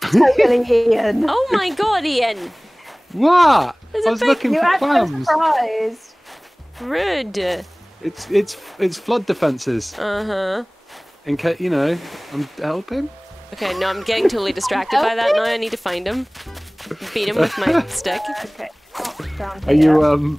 totally Ian. Oh my god, Ian. What? There's I a was big- looking You for clams. surprised. Rude. It's it's it's flood defences. Uh huh. In case you know, I'm helping. Okay, no, I'm getting totally distracted by that now. I need to find him. Beat him with my stick. Okay. oh, Are you um?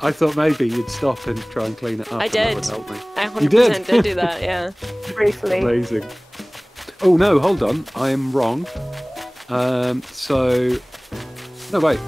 I thought maybe you'd stop and try and clean it up. I and that did. would help me. I 100% You did. did do that, yeah. briefly? Amazing. Oh no, hold on. I am wrong. Um, so no wait.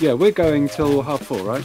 Yeah, we're going till half four, right?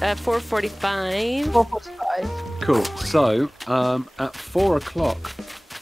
Uh, 445. 445. Cool. So um, at four o'clock,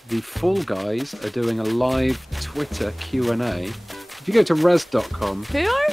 the Fall Guys are doing a live Twitter Q and A. If you go to rezzed.com, Who are?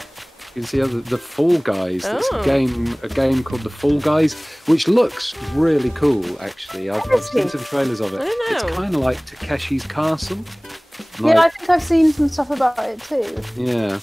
You can see other, the Fall Guys. It's Oh. a game, a game called the Fall Guys, which looks really cool. Actually, I've, I've seen some trailers of it. I don't It's kind of like Takeshi's Castle. Yeah, I think I've seen some stuff about it too. yeah.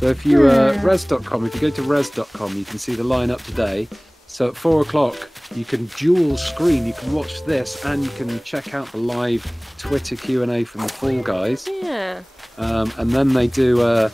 So if you uh, Hmm. rezzed.com, if you go to rezzed.com, you can see the lineup today. So at four o'clock, you can dual screen. You can watch this, and you can check out the live Twitter Q and A from the Fall Guys. Yeah. Um, and then they do, uh,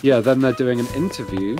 yeah, then they're doing an interview,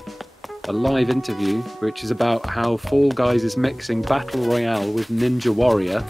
a live interview, which is about how Fall Guys is mixing Battle Royale with Ninja Warrior,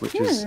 which is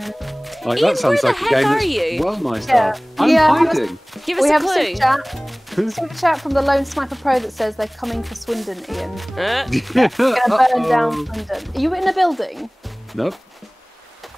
like Ian, that sounds like a game are that's you? well my Yeah. style. I'm Yeah, hiding. Give us we a have clue. super chat. Super chat from the Lone Sniper Pro that says they're coming for Swindon, Ian. Uh, Gonna burn down Uh-oh. Swindon. Are you in a building? Nope.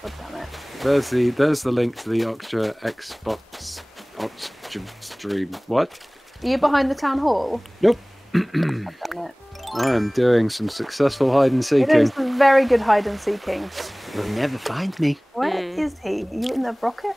God damn it. There's the there's the link to the Oxtra Xbox Oxtra stream. What? Are you behind the town hall? Nope. God damn it. I am doing some successful hide and You're doing seeking. some very good hide and seeking. You'll never find me. Where Hmm. is he? Are you in the rocket?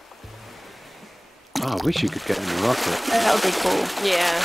Oh, I wish you could get in the rocket. Oh, that would be cool. yeah.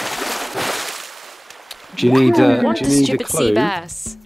Do you need uh, What do you need a stupid sea clue? bass?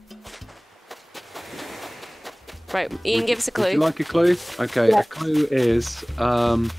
Right, Ian, give us a clue. Would you clue. like a clue? Okay, Yeah. a clue is um,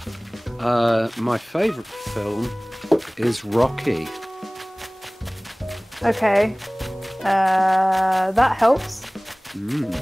uh, my favourite film is Rocky. Okay. Uh, that helps. Mm.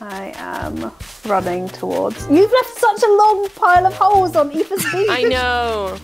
I am running towards. You've left such a long pile of holes on Ethan's beach. I know.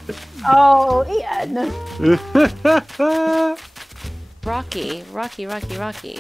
Oh, Ian. Rocky, Rocky, Rocky, Rocky.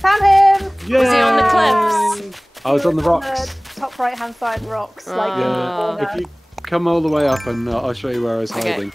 Found him. Was he on the cliffs? I was on the On rocks. the top right hand side rocks. Like Yeah, if you come all the way up, and uh, I'll show you where I was Okay. hiding.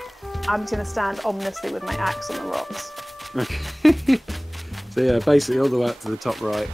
I'm just gonna stand ominously with my axe on the rocks. Okay. so yeah, basically all the way up to the top right.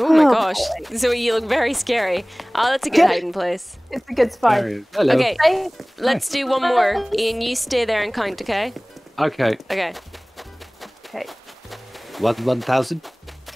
Oh my Oh, gosh. So you look very scary. Oh, that's a good Good. hiding place. It's a good spot. There he is. Hello. Okay, Hey, let's do one more. Ian, you stay there and count, okay? Okay. Okay. Okay. One one thousand,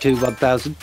two one thousand,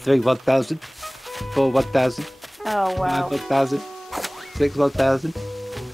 three one thousand, four one thousand, Oh wow. five one thousand, six one thousand,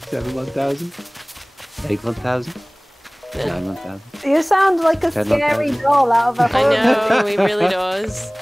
seven one thousand, eight one thousand, nine one thousand. You sound like a Ten scary thousand. doll out of a I horror know, he really does.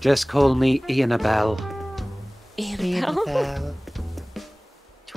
Just call me Ianabelle. Ian Bell?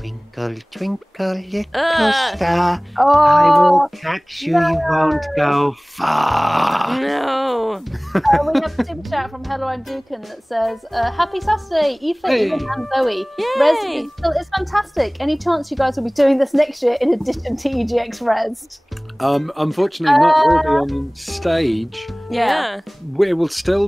Bell. Twinkle, twinkle, little Ah. star. I Oh, will catch you, you won't go far. No. uh, we have a super chat from Hello I'm Dukin that says, uh, "Happy Saturday, Aoife, Hey. Ian, and Zoe. Yay. Rezzed is, it's fantastic. Any chance you guys will be doing this next year in addition to EGX Rezzed? Um, unfortunately, not really on stage. Yeah. We will still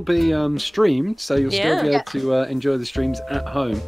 be um, streamed, so you'll still be able to uh, enjoy the streams at home.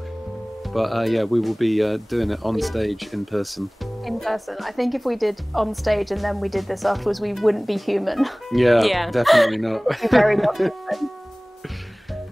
But uh, yeah, we will be uh, doing it on stage in person. in person. I think if we did on stage and then we did this afterwards, we wouldn't be human. Yeah, Yeah. definitely not. Very not human.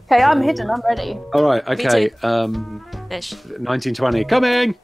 Okay, I'm hidden. I'm ready. All right, okay. too. Um, Ish. 1920 coming.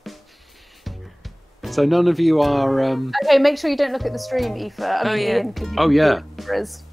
So none of you are. Um, Okay, make sure you don't look at the stream, Aoife. I Oh, yeah. Ian, 'cause you Oh, yeah. see what it is.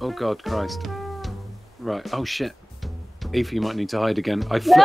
oh God, Christ! Right. Oh shit. Aoife, you might need to hide again. I. Fl- No!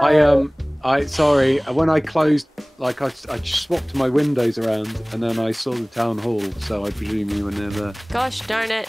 I um. I sorry. When I closed, like I, I swapped my windows around, and then I saw the town hall. So I presume you were near there. Gosh darn it.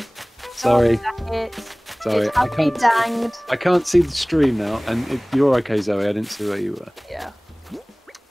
Sorry. Oh, it. Sorry. It's I can't. danged. I can't see the stream now, and it, you're okay, Zoe. I didn't see where you were. Yeah.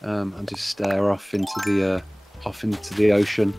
Um, I'll just stare off into the uh, off into the ocean.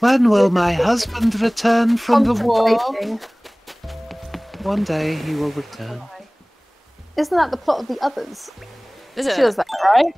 When will my husband return from the war? Contemplating. One day he will return. Isn't that the plot of the others? Is She does that, right?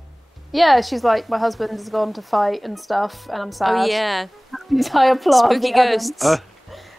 Yeah, she's like, my husband has gone to fight and stuff, and I'm sad. Oh yeah. The entire plot. Spooky the ghosts. Uh,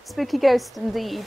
Spooky ghost, indeed.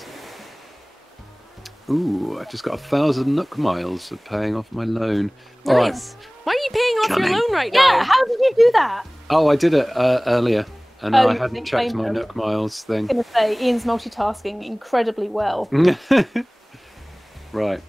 Ooh, I just got a thousand Nook miles of paying off my loan. All right. Nice. Why are you paying off your loan right Yeah, now? Yeah, how did you do that? Oh, I did it uh, earlier, and Oh, I hadn't checked my. Nook miles thing. I'm gonna say Ian's multitasking incredibly well. right.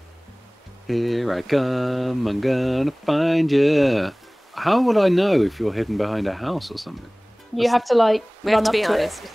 Here I come. I'm gonna find you. How would I know if you're hidden behind a house or something? You have to like We have run to up be to honest. it.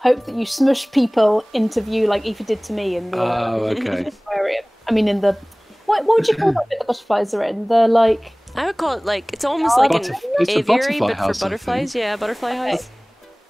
Hope that you smush people into view like Aoife did to me in the uh, Oh, okay. aquarium. I mean, in the what, what would you call that bit the butterflies are in? The like I would call it like it's almost like an Butterf- it's aviary, but for butterflies. Yeah, butterfly house.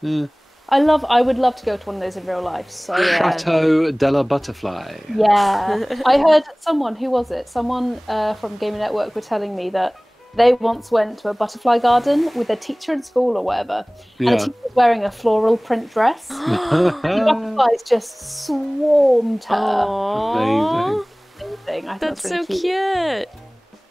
Yeah. I love. I would love to go to one of those in real life. So Yeah. Chateau de la Butterfly. Yeah, I heard someone. Who was it? Someone uh, from Gamer Network were telling me that They once went to a butterfly garden with their teacher in school or whatever, and the Yeah. teacher was wearing a floral print dress. the butterflies just swarmed her. Aww. Amazing. I think That's really so cute.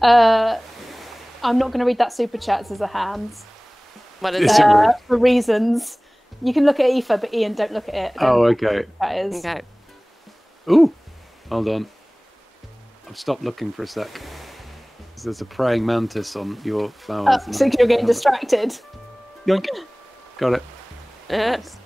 Uh, I'm not going to read that super chat. Says a hands What is Is it uh, rude? for reasons. You can look at Aoife, but Ian, don't look at it. Oh, okay. that is. Okay. Ooh, hold on. I've stopped looking for a sec. There's a praying mantis on your Uh, flowers. so you're getting distracted. Yoink. Got it. Yes.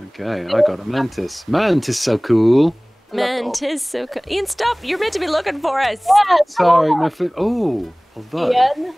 Okay, I got a mantis. Mantis so cool. Mantis so cool. Ian, stop! You're meant to be looking for us. Sorry, my foot. Oh, although. Ian.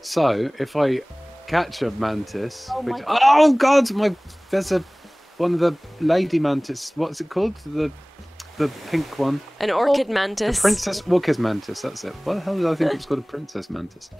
So if I catch a mantis, Oh my which, God. oh god, my there's a one of the lady mantis. What's it called? The the pink one. An orchid The mantis. princess Walker's mantis. That's it. What the hell did I think it was called a princess mantis?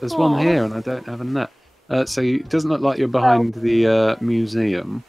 There's one here, and I don't have a net. Uh, so you, it doesn't look like you're behind the uh, museum.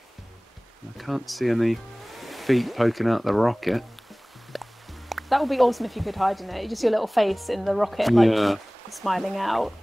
I can't see any feet poking out the rocket. That would be awesome if you could hide in it. Just your little face in the rocket, like yeah, smiling out.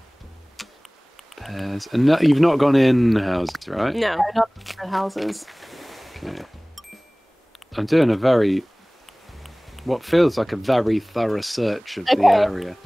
Pears. And no, you've not gone in houses, right? No. No, not different houses. Okay. I'm doing a very, what feels like a very thorough search of the area.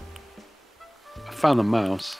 I found a mouse.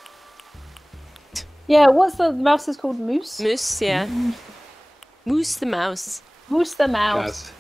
Yeah, what's the, the mouse is called? Moose? Moose, yeah. Mm. Moose the mouse. Moose the mouse. Gaz.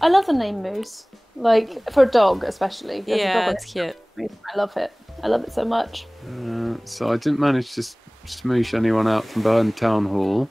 I love the name Moose. Like, for a dog, especially. There's a Yeah, dog it's cute. I love it. I love it so much. Uh, so I didn't manage to s- smoosh anyone out from behind town hall.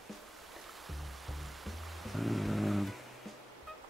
Um,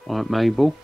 alright, Mabel.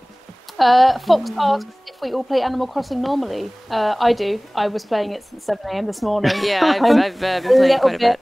Uh, Fox asks if we all play Animal Crossing normally. Uh, I do. I was playing it since 7am this morning. Yeah, I've, I'm I've uh, been playing little quite a bit.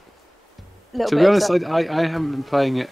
little To bit be honest. I, I, I haven't been playing it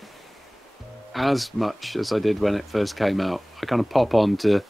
as much as I did when it first came out. I kind of pop on to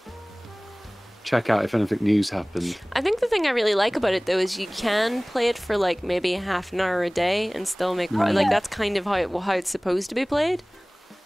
check out if anything new's happened. I think the thing I really like about it though is you can play it for like maybe half an hour a day and still make pro- like that's kind of how it, how it's supposed to be played.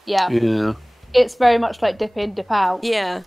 yeah, Yeah. it's very much like dip in, dip out. Yeah.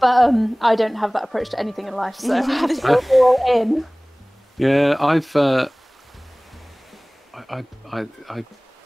But um, I don't have that approach to anything in life, so I have to go all in. Yeah, I've uh, I, I, I, I,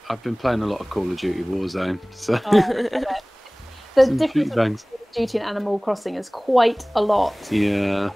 I've been playing a lot of Call of Duty Warzone, so The some difference shoot between bangs. Duty and Animal Crossing is quite a lot. Yeah.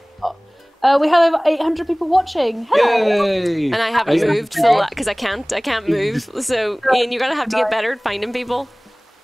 Uh, we have over 800 people watching. Hello. Yay! And I haven't Hey, moved for the because I can't I can't move. So Ian, you're gonna have to get better at finding people.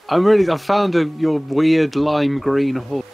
I'm really. I found a, your weird lime green horse.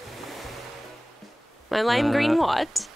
My lime Uh, green what?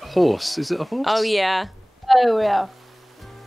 Horse? Is it a horse? Oh yeah. Oh, yeah.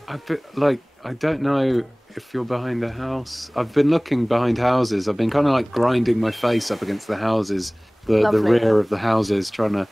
I've like, I don't know if you're behind a house. I've been looking behind houses. I've been kind of like grinding my face up against the houses, the the rear of the houses, trying to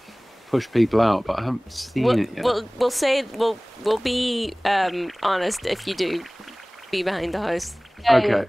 push people out, but I haven't seen We'll, it yet. we'll we'll say we'll we'll be um, honest if you do be behind the house. Yeah, okay.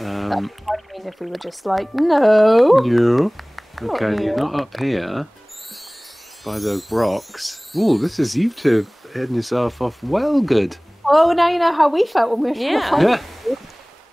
Um, yeah. I mean, if we were just like, no. you. Okay, you. you're not up here by the rocks. Ooh, this is you two heading yourself off well good. Oh, now you know how we felt when we were trying Yeah. Yeah.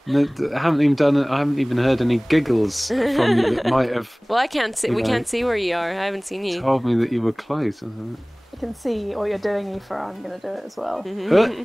No, I haven't even done it. I haven't even heard any giggles from you that might have Well, I can't see. We know. can't see where you are. I haven't seen you. told me that you were close. or something. You can see what you're doing, Aoife. I'm going to do it as well. Mm-hmm.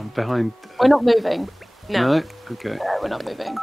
I'm behind. We're not moving. No. Okay. No, we're not moving.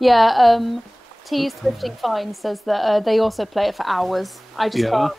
Yeah, um, T's Thrifting Fine says that uh, they also play it for hours. I just Yeah. can't.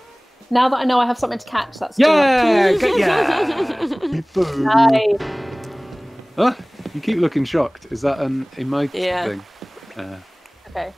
Now that I know I have something to catch, that's good. Yeah. good- yeah. Boom. Nice. Huh? You keep looking shocked. Is that an emoji Yeah. thing? Uh, Okay.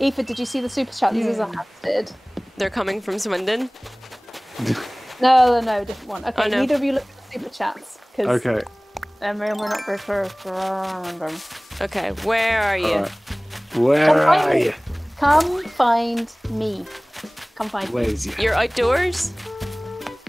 Aoife, did you see the super chat? This is a did. They're coming from Swindon. No, no, no, different one. Okay, Oh, no. neither of you look at the super chats because okay. um, we're not very sure. Okay, where are you? Alright. Where find are me. You? find me. Come find me. Where's you? You're outdoors.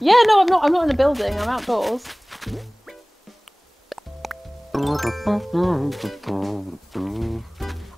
Yeah, no, I'm not. I'm not in a building. I'm outdoors.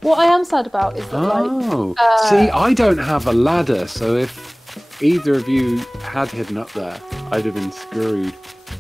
What I am sad about is that like Oh, uh, see, I don't have a ladder, so if either of you had hidden up there, I'd have been screwed.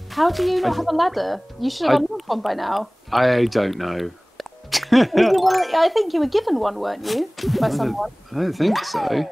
How do you not I- have a ladder? You should I- have unlocked one by now. I don't know. You were- I think you were given one, weren't you? By don't- someone. I don't think so.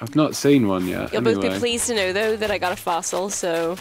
I've not seen one yet. You'll both be pleased to know though that I got a fossil. So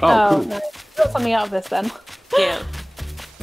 Oh, cool. no. Got something out of this then. yeah.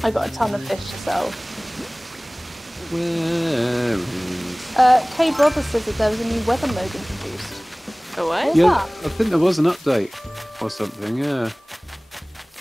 I got a ton of fish to sell. Where is... Uh, Kay Brothers says that there was a new weather mode introduced. A what? What's Yeah, that? I think there was an update or something, yeah.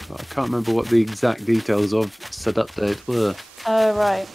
But I can't remember what the exact details of said update were. Oh, right.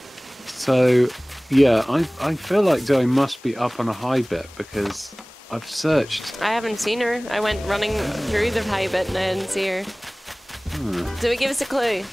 So, yeah, I, I feel like Zoe must be up on a high bit because I've searched. I haven't seen her. I went running through the high bit and I didn't see her. Hmm. we give us a clue.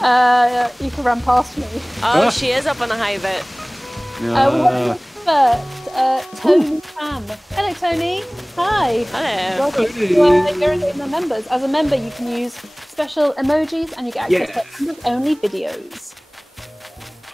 Uh, you can run past me. Oh, Ah. she is up on a high bit. Uh, what Uh, was first? Uh, Tony Pam. Hello, Tony. Hi. Hello. Well, you're in the members. As a member, you can use special emojis and you get access Yeah. to members-only videos.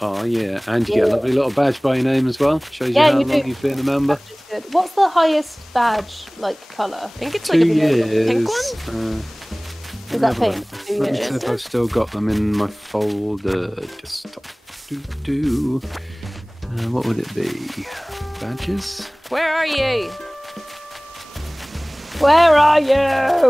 oh, yeah, and you get a lovely little badge by your name as well. Shows you Yeah, how you long do. you've been a member. Which is good. What's the highest badge like color? I think it's Two like a years. pink one. Uh, Is that pink? Two Let me see if I've still got them in my folder. Desktop. Do do. Uh, what would it be? Badges? Where are you? Where are you?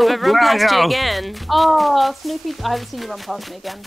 I've run past you Wow. again. Oh, Snoopy! I haven't seen you run past me again.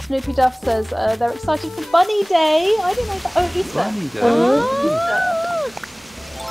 Snoopy Duff says uh, they're excited for Bunny Day. I didn't know that. Oh, Easter. Bunny Day. Oh,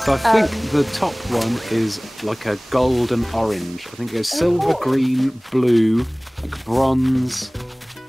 So I think Um, the top one is like a gold and orange. I think it goes silver, green, blue, like bronze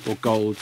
or gold,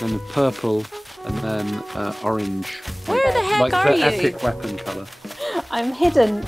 then the purple, and then uh, orange. Where the heck like are the you? epic weapon colour. I'm hidden.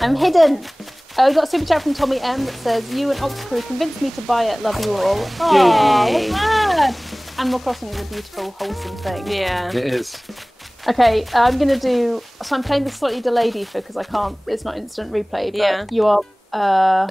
I'm hidden. Oh, we got a super chat from Tommy M that says, "You and Ox Crew convinced me to buy it. Love you all." Oh, Yay. mad! Animal Crossing is a beautiful, wholesome thing. Yeah. It is. Okay, I'm gonna do. So I'm playing this slightly delayed Aoife because I can't. It's not instant replay. But Yeah. you are. Uh,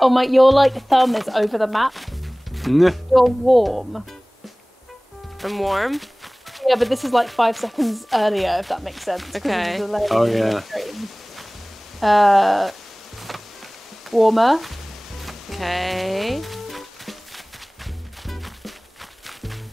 oh my! Your like thumb is over the map. Nah. You're warm. I'm warm. Yeah, but this is like five seconds earlier, if that makes sense. Okay. Oh, yeah. Uh, warmer. Okay.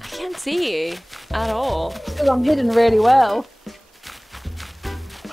I can't see you at all. Because I'm hidden really well.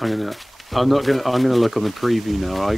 I'm gonna. I'm not gonna. I'm gonna look on the preview now. I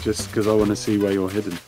just because I want to see where you're hidden.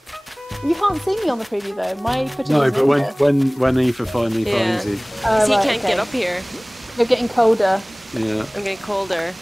You can't see me on the preview though. My footage No, is but in when here. when when Aoife finally Yeah. finds you, Oh, So you right, can't okay. get up here. You're getting colder. yeah. I'm getting colder.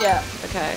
Yeah. Okay.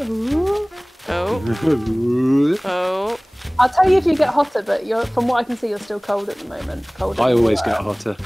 Ooh. Oh. Oh. I'll tell you if you get hotter, but you're from what I can see, you're still cold at the moment. Colder. I always get hotter.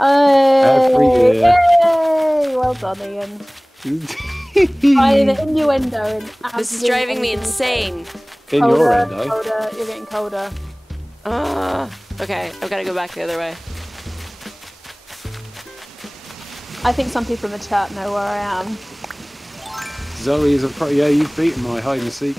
Every Every year. Yay! Well done, Ian. By the innuendo in This is driving me amazing insane. In Colder, your end, colder. You're getting colder. Ugh. Okay, I've got to go back the other way. I think some people in the chat know where I am. Zoe is a pro. Yeah, you've beaten my hide and seek.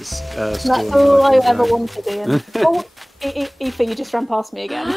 s- Uh, score That's now, all I think, ever right? wanted, Ian. oh, I- I- Aoife, you just ran past me again.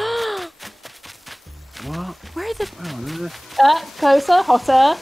What? Where the? Oh, Uh, closer, hotter.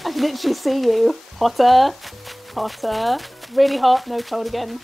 I can literally see you. Hotter, hotter. Really hot, no cold again.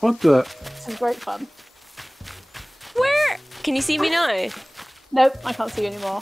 what the? This is great fun. Where? Can you see me now? Nope, I can't see you anymore.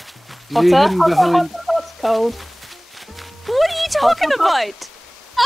Did you Hotter, hidden hotter, behind? hotter, hot, cold. What are you talking about?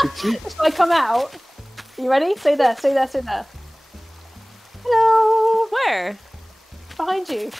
Did you? Shall I come out? Are you ready? Stay there, stay there, stay there. Hello! Where? Behind you.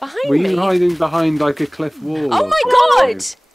Behind Were me? you hiding behind like a cliff wall? Oh or my oh. god! something?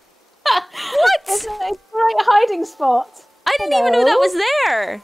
What? It's a, it's a great hiding spot. I didn't even know that was there.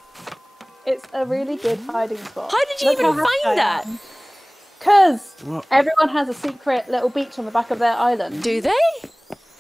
It's a really good hiding spot. How did you even find that? Because everyone has a secret little beach on the back of their island. Do they?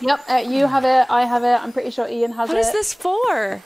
Yep, uh, you have it, I have it, I'm pretty sure Ian has What it. is this for?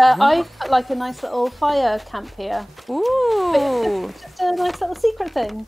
Uh, I've put like a nice little fire camp here. Ooh. It's just a nice little secret thing.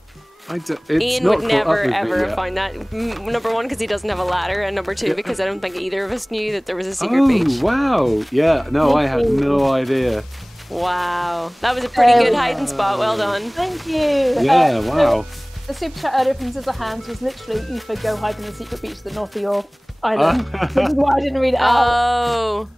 I d- it's Ian not would caught up never with me ever yet. find that. Mm, Number one, because he doesn't have a ladder, and number two, because I don't think either of us knew that there was a secret beach. Oh beach. wow! Yeah, no, I had no idea. Wow, that was a pretty Um, good hiding spot. Well done. Thank you. Yeah, Uh, wow. The super chat earlier from Scissor Hands was literally Aoife go hide in the secret beach at the north of your island. Which is why I didn't read it out. Oh,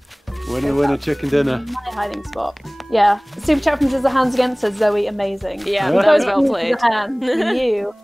Winner, winner, chicken dinner. My hiding spot. Yeah. Super chat from Scissor Hands again says Zoe amazing. yeah, Yeah. that was well played. Scissor Hands, you.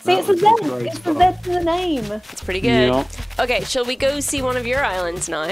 See, That it's the was Z. a It's the. Z in the name. It's pretty good. Yeah. Okay, shall we go see one of your islands now?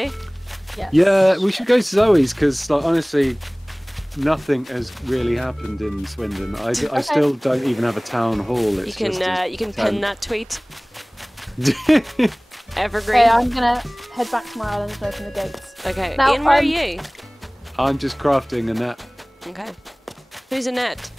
Yes. Yeah, we should go to Zoe's because, like, honestly, nothing has really happened in Swindon. I, I still don't even have a town hall. You can just uh, you can tent. pin that tweet. Okay, Evergreen. I'm gonna head back to my island and open the gates. Okay, Now, Ian, where are um, you? I'm just crafting a net. Okay. Who's Annette?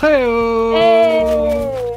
Hey-o! Hey!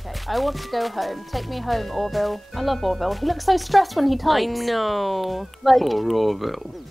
Okay, I want to go home. Take me home, Orville. I love Orville. He looks so stressed when he types. I know. Like, Poor Rawville.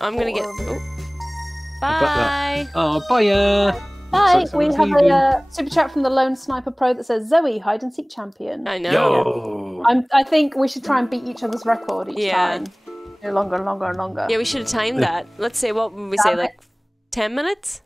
I'm gonna get. Orville. Oh. Bye. Oh, bye. Bye. So- so we what's have he a uh, super chat from the Lone Sniper Pro that says Zoe hide and seek champion. I know. Yo. I'm, I think we should try and beat each other's record each Yeah. time. Do longer and longer and longer. Yeah, we should have timed that. Let's say what would we say, it. like ten minutes?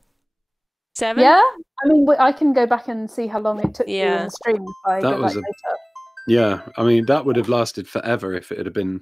Seven? Yeah? I mean, I can go back and see how long it took you Yeah. in the stream if I That go was back a- later. Yeah, I mean that would have lasted forever if it had been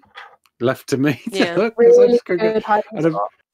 left to me. to Yeah. look, 'cause I Really just could good get-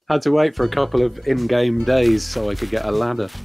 hiding I'd have- spot. had to wait for a couple of in-game days so I could get a ladder.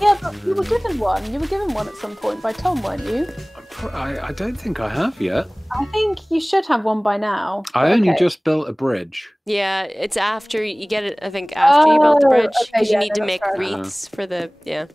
Yeah, but you were given one. You were given one at some point by Tom, weren't you? I'm I, I don't think I have yet. I think you should have one by now. I only Okay. just built a bridge. Yeah, it's after you get it. I think after you build the Oh, bridge, okay, because you need no, to make fair enough. wreaths for the yeah.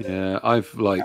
Yeah, I've like.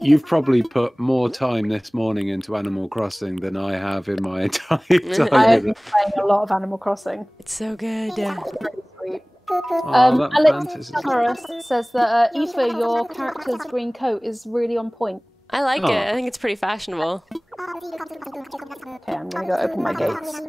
You've probably put more time this morning into Animal Crossing than I have in my entire time. I have been playing a lot of Animal Crossing. It's so good. It's pretty sweet. Oh, Um, Alex mantis says that uh, Aoife, your character's green coat is really on point. I like Oh. it. I think it's pretty fashionable. Okay, I'm gonna go open my gates.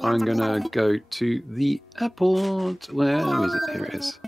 I'm gonna go to the airport. Where is it? Here it is.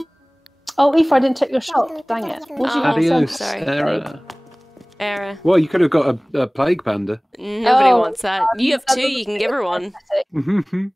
Oh, Aoife, I didn't take your shop. Dang it. What do you Oh, want Adios, sorry. Sarah. Era. Well, you could have got a, a plague panda. Nobody Oh, wants that. You have two. You can give her one. aesthetic. you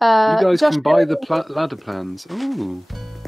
Uh, guys Josh can buy the pla- ladder plans. Ooh.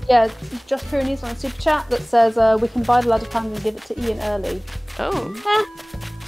Yeah, Josh Pyrenees on a super chat that says uh, we can buy the ladder plans and give it to Ian early. Oh,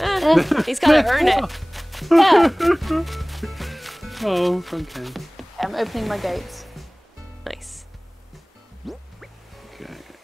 Eh, eh, he's gotta earn it. yeah. Oh, okay. Okay, I'm opening my gates. Nice.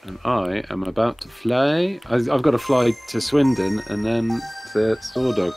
Okay, and I am about to fly. I, I've got to fly to Swindon and then to Swordog.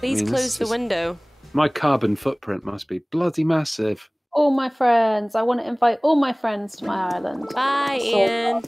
Please mean, close the is- window. My carbon footprint must be bloody massive. All my friends. I want to invite all my friends to my island. Bye, So- Ian.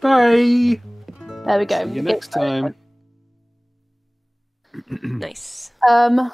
Bye. There we go. See you next gates time. Nice. Um,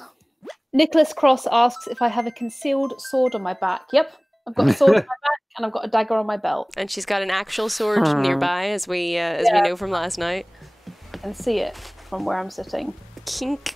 Nicholas Cross asks if I have a concealed sword on my back. Yep, I've got a sword on my back and I've got a dagger on my belt. And she's got an actual sword nearby, as we uh, as Yeah. we know from last night. I can see it from where I'm sitting. Kink.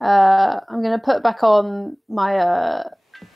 Uh, I'm going to put back on my uh,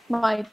my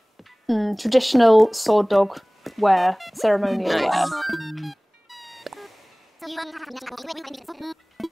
mm, traditional Swordog wear, ceremonial Nice. wear.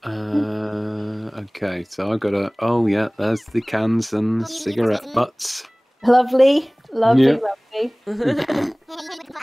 Uh, okay, so I've got a. Oh, yeah, there's the cans and cigarette butts. Lovely, lovely, Yeah. lovely.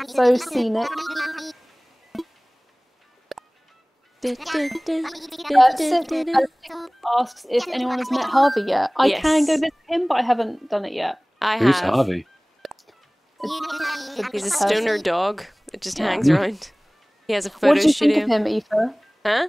So scenic. Uh, Sid uh, asks if anyone has met Harvey yet. I can go visit him, but I haven't done it yet. I Who's have. Harvey? He's a stoner dog that just Yeah. hangs around. He has a photo What photo did you studio. think of him, Aoife? Huh?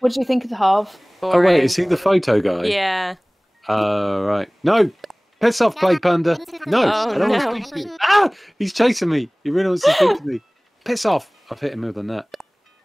What did you think of Harv? Oh, wait, is he the photo guy? Yeah. Uh, right. No! Piss off, Plague Panda! No! Oh, I don't no. want to speak to you. Ah! He's chasing me! He really wants to speak to me. Piss off! I've hit him with a net.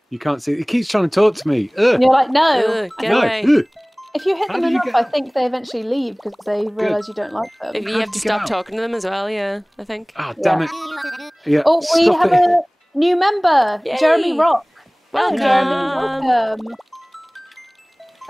You can't see. He keeps trying to talk to me. Ugh. You're like, no. Ugh, get no. away. Ugh. If you hit How them enough, get- I think they eventually leave because they realise you don't like them. If you How have to stop out? talking to them as well, yeah, I think. Ah, damn Yeah. it. Yeah. Oh, we have it. a new member, Jeremy Yay. Rock. Hello, Jeremy. Welcome.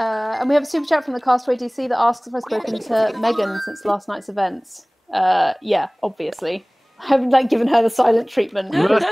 Uh, and we have a super chat from the Castaway DC that asks if I've spoken to Megan since last night's events. Uh, yeah, obviously. I haven't like given her the silent treatment.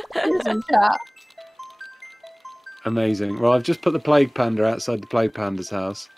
Amazing. Well, I've just put the Plague Panda outside the Plague Panda's house.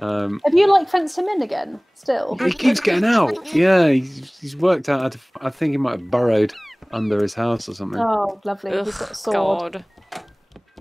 Um, Have you like fenced him in again? Still? he keeps getting out. Yeah, he's, he's worked out. How to, I think he might have burrowed under his house or something. Oh, lovely. he's got a sword. God.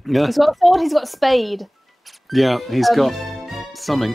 Yeah, He's got a sword. He's got a spade. Yeah, he's Um, got something.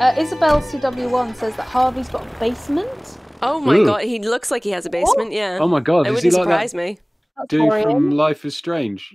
Uh, Isabel CW1 says that Harvey's got a basement. Oh my Ooh. god, he looks like he has a basement, yeah. Oh my god, it is wouldn't he like surprise me. That's do worrying. from Life is Strange?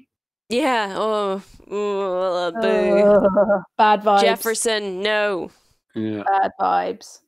Yeah. Oh. Ooh, boo. Ugh, bad vibes. Jefferson, no. Yeah. Bad vibes.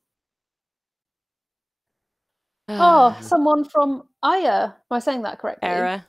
Oh, someone from Aya. Am I saying that correctly? Eire.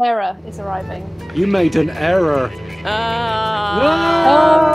Eire is arriving. You made an error. Ah,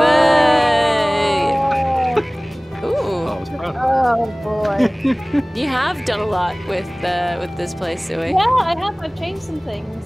boo. Oh, Ooh, I was. Oh boy. you have done a lot with uh, with this place, Zoe. yeah, I have. I've changed some things.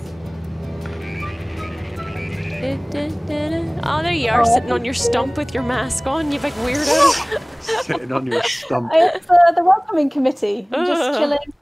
Oh, there you are, sitting on your stump with your mask on. You big weirdo. Sitting on your stump. It's uh, the welcoming committee. I'm just Ugh. chilling.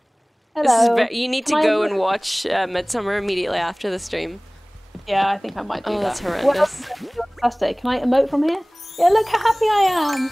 This is ve- you need to Can go look- and watch uh, Midsommar immediately after the stream. Yeah, I think I might do Oh, that. that's What horrendous. else did I do on Saturday? Can I emote from here? Yeah, look how happy I am.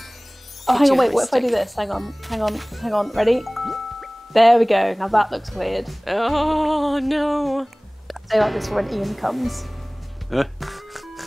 Oh, hang on, wait. What if I do this? Hang on, hang on, hang on. Ready? There we go. Now that looks weird. Oh no. Say like this for when Ian comes. Huh?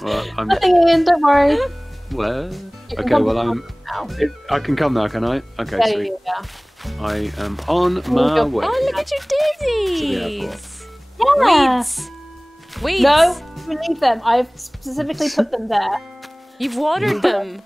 well, I'm. Nothing, Ian. Don't worry. Well, okay. Well, I'm. now. I can come now, can I? Okay, Yeah, sweet. Yeah, I am on my go- way. Oh, look at your the daisies. yeah. Weeds. Weeds. No, you leave them. I've specifically put them there. You've watered them.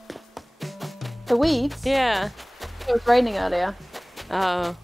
The weeds. Yeah. It was raining earlier. Oh.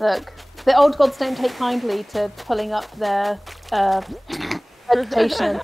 Look, the old gods don't take kindly to pulling up their uh, vegetation.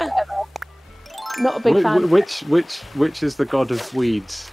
Not a big Wh- fan. which which which is the god of weeds?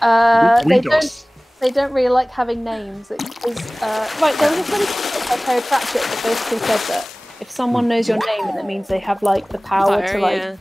Uh, they Weedos. don't. They don't really like having names. It is uh, right. There was a really cool by Terry Pratchett that basically said that if someone knows your name, then it means they have like the power Fire, to like yeah.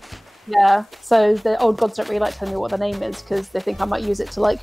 yeah. So the old gods don't really like telling me what their name is because they think I might use it to like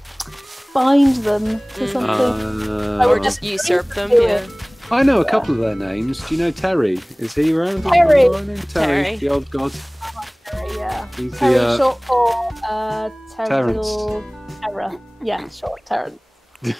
bind them to something. Uh, Or just usurp them, yeah. I know a couple of their names. Do you know Terry? Is he around? Terry. Terry, Terry. the old god. yeah. He's Terry the. Uh, short for uh, Terrence. terrible terror. Yeah, short Terrence. he's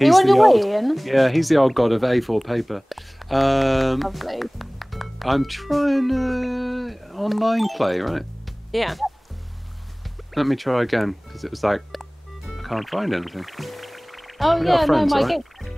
you on the your old, way in? Yeah, he's the old god of A4 paper. Um, Lovely. I'm trying uh, online play, right? Yeah. Let me try again because it was like I can't find anything. Oh We are yeah, no, my right? gate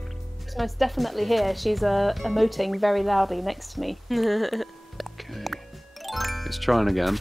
is most definitely here. She's uh, emoting very loudly next to me. Okay, it's trying again.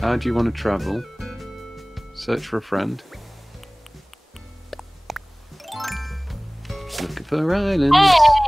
How do you want to travel? Search for a friend. For islands.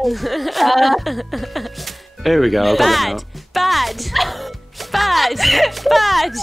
Here we go. I got Bad. now. Bad. Bad. Bad.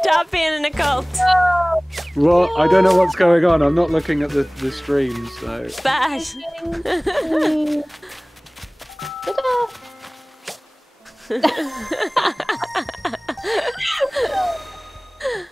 Stop being an occult. Well, I don't know what's going on. I'm not looking at the, the stream, so. Bad.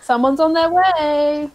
Someone's on their way.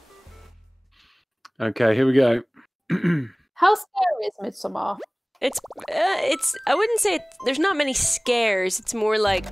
Okay, here we go. How scary is Midsommar? It's uh, it's I wouldn't say it, there's not many scares. It's more like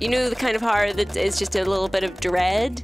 you know the kind of horror that is just a little bit of dread.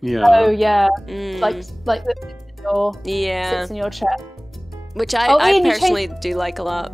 Yeah. Oh yeah, Mm, like like the sits in your yeah, sits in your chest. which I, Oh, I Ian, personally do like a lot.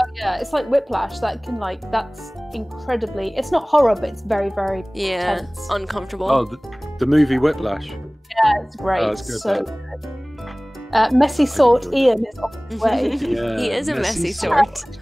Oh yeah, it's like Whiplash. That can like that's incredibly. It's not horror, but it's very very. Yeah, Tense. uncomfortable. Oh, the, the movie Whiplash. Yeah, it's great. Oh, it's good, so good. Uh, messy sort. Ian is on his way. Yeah, he is a messy messy sort. sort.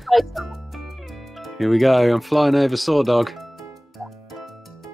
Here we go. I'm flying over Swordog.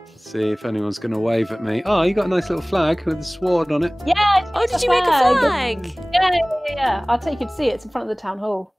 Let's see if anyone's going to wave at me. Oh, you got a nice little flag with a sword on it. yeah. Oh, did you make a flag? Yeah, yeah, yeah, yeah. I'll take you to see it. It's in front of the town hall.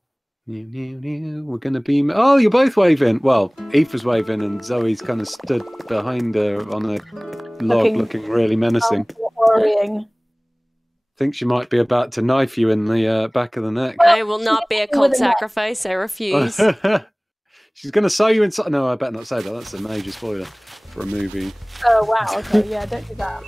New, new, new. We're going to be. Oh, you're both waving. Well, Aoife's waving and Zoe's kind of stood behind her on a log Looking- looking really menacing. Oh, worrying. Think she might be about to knife you in the uh, back of the neck. I will not be a cult With a knife. sacrifice. I refuse. She's going to sew you inside. No, I better not say that. That's a major spoiler for a movie. Oh wow. Okay. Yeah. Don't do that.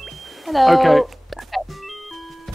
Hello. Okay.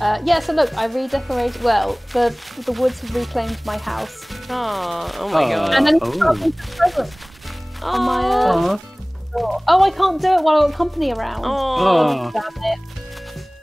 Uh, yeah. So look, I redecorated. Well, the the woods have reclaimed my house, oh, oh my Oh. god. and then Oh. oh. me some on my. Uh, Oh. Oh, I can't do it while I've got company around. Oh, oh. Damn it.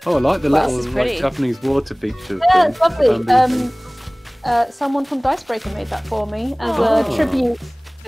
Oh, I like the Well, little like. Japanese water feature. Yeah, it's lovely. Um, uh, someone from Dicebreaker made that for me as Oh. a tribute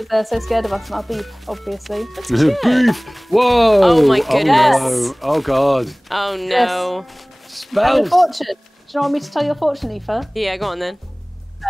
they're so scared of us and our beef, obviously. that's Beef! Whoa! Oh my Oh, goodness. no. oh god! Oh no. Tell your Spells. fortune. Do you want me to tell your fortune, Aoife? Yeah, go on then.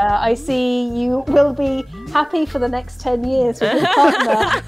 Uh, I see you will be happy for the next 10 years with your partner.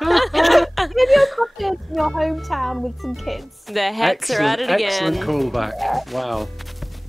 in your cottage in your hometown with some kids. The hex are at it again. excellent callback. Wow.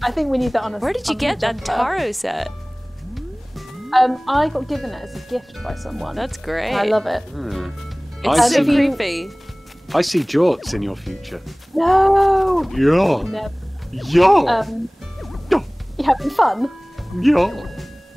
I think we need that on a Where did you get that jumper. tarot set? Um, I got given it as a gift by someone. That's great. I love it. Hmm. It's I so see, you- creepy. I see jorts in your future. No! Yeah. Never. Yeah. Um, you having fun? Yeah.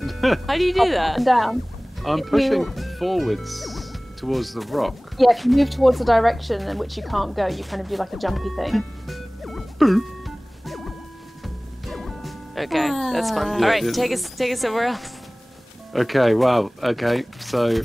How do you do Up that? and down. I'm You- pushing forwards towards the rock. Yeah, if you move towards the direction in which you can't go, you kind of do like a jumpy thing. Okay, that's fun. Ah. All Yeah, right, it- take us take us somewhere else. Okay, wow. Okay, so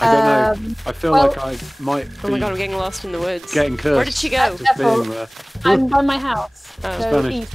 I don't know. Um, I feel well- like I might be Oh my god, I'm getting lost in the woods. getting cursed. Where did she go? Being there. I'm by my house. Oh. so Spanish. east.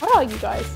Where are you guys?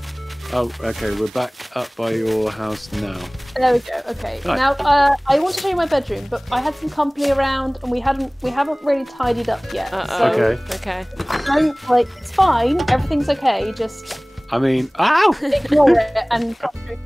Oh, okay. We're back up by your house now. There we go. Okay. Right. Now uh, I want to show you my bedroom, but I had some company around, and we hadn't we haven't really tidied up yet. Uh So. Okay. Okay. don't like it's fine. Everything's okay. Just I mean, ow! ignore it and come through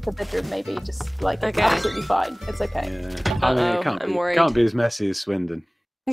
the bedroom. Maybe just like it's Okay. absolutely fine. It's okay. Yeah. I mean, it can't I'm be, worried. can't be as messy as Swindon.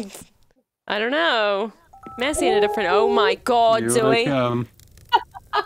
I don't know. Messy in a different. Oh my god, Here I Zoe. Come.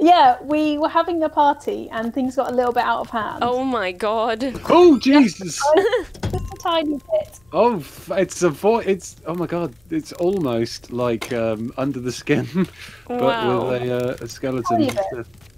Yeah, we were having a party, and things got a little bit out of hand. Oh my god. Oh Jesus! just a tiny bit. Oh, it's a vo- It's oh my god! It's almost like um, under the skin, but Wow. with a, uh, a skeleton. Tiny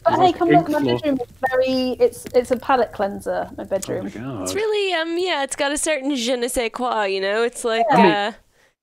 But hey, come look, my floor. bedroom is very. It's it's a palate cleanser. My Oh bedroom. my god! It's really um yeah, it's got a certain je ne sais quoi, you know? It's like Yeah. uh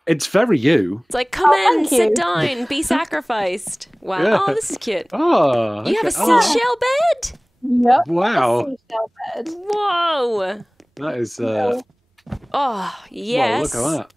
It's very you. it's like come Oh, in, sit you. down, be sacrificed. Wow. Yeah. Oh, this is cute. Oh, You have a okay. Oh, seashell bed? Yep. Wow, Seashell bed. Whoa. that is. Uh, Oh, Well, yes. look at that.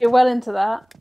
You're well into that.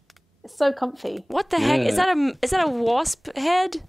It's so comfy. What the heck? Is that a is that a wasp head?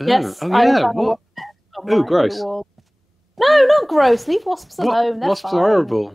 Oh, Yes, Oh yeah. found a What? wasp nest on Ooh, gross. No, not gross. Leave wasps alone. They're Wasps fine. are horrible.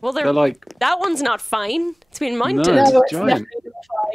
Well, they're, They're like, that one's not fine. It's been mounted. No. No, It's it's giant.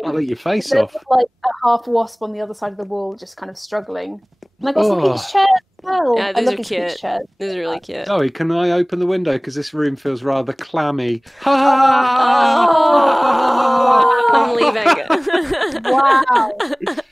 I'll eat your face There's off. like a half wasp on the other side of the wall, just kind of struggling. And I got some Oh. peach chairs as well. Yeah, I these love are cute. peach chairs. This is really cute. Zoe, can I open the window because this room feels rather clammy? Oh, I'm leaving. Wow.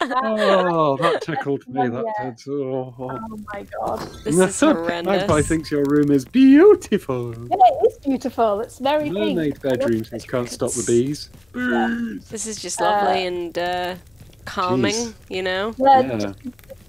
oh, that tickled me. That Yeah. did. Oh, oh. Oh my god. this is horrendous. Magpie thinks your room is beautiful. Yeah, it is beautiful. It's very pink. Mermaid bedrooms who can't stop the bees. Bees. This is just lovely and uh, calming, Jeez. you know? Yeah,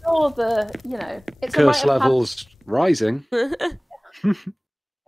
Yeah. just ignore the, you know, it's a Curse rite of levels rising.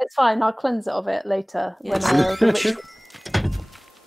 It's fine. I'll cleanse it of it later when Yes. the ritual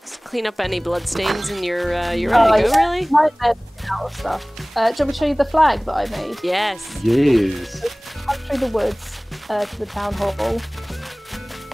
Just clean up any bloodstains and you're uh, you're Oh, ready to go, really? My bed out of stuff. Uh, do you want me to show you the flag that I made? Yes. Yes. Up through the woods uh, to the town hall.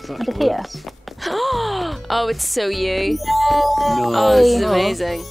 Such Under here. words. oh, it's so you. Oh, this is amazing.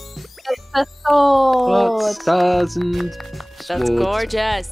It's a sword. Blood, stars, and That's swords. gorgeous.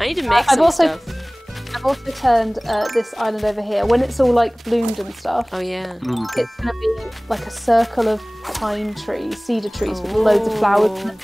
I need to make I've some also- stuff. I've also turned uh, this island over here. When it's all like bloomed and stuff, Oh yeah. Mm. it's gonna be like a circle of pine trees, cedar trees with loads of flowers. in it.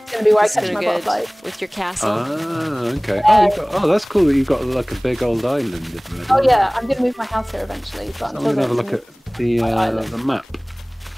It's gonna be where I catch gonna my be good butterflies. with your castle. Ah, okay. Oh, you've got, oh, that's cool that you've got like a big old island in the middle. Oh yeah, I'm gonna move my house here eventually. But I'm gonna have a look at the my uh, the map.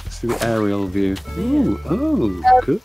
See the aerial view. Ooh, oh, Um, good.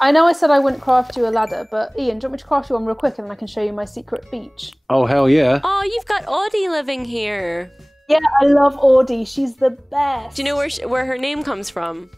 I know I said I wouldn't craft you a ladder, but Ian, do you want me to craft you one real quick and then I can show you my secret beach? Oh hell yeah! Oh, you've got Audie living here. Yeah, I love Audie. She's the best. Do you know where sh where her name comes from?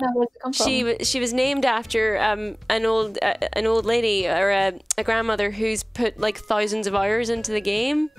No, where's it come from? She wa- she was named after um an old uh, an old lady or a, a grandmother who's put like thousands of hours into the game.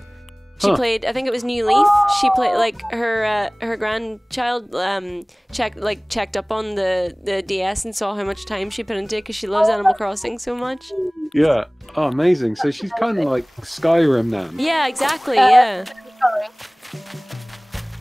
She Huh. played. I think it was New Leaf. She played like her uh, her grandchild um checked like checked up on the the DS and saw how much time she put into it because she loves Animal Crossing so much. Yeah. Oh, amazing. So she's kind of like Skyrim now. Yeah, exactly. Uh, Yeah. Curry.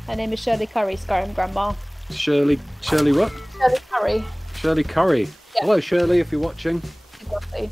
Her name is Shirley Curry, Skyrim Grandma. Shirley, Shirley what? Shirley Curry. Shirley Curry. Yeah. Hello, Shirley, if you're watching. Exactly.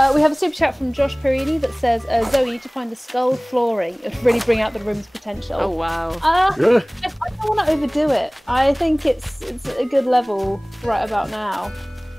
Uh, we have a super chat from Josh Perini that says, uh, Zoe, to find the skull flooring. It would really bring out the room's potential. Oh wow. Uh, Yeah. I I don't want to overdo it. I think it's it's a good level right about now.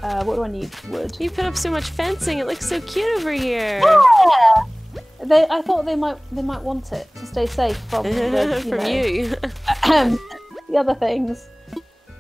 Uh, what do I need? Wood. You put up so much fencing. It looks so cute over here. Yeah. They, I thought they might, they might want it to stay safe from the, you From you. the other things.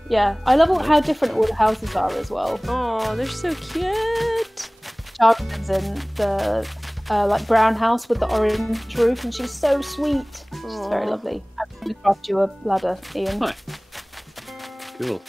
Yeah, I love how different all the houses are as well. Oh, they're so cute. Charlton's in the uh, like brown house with the orange roof, and she's so sweet. She's very lovely. I'm going to craft you a ladder, Ian. Hi. Cool.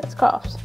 Let's craft.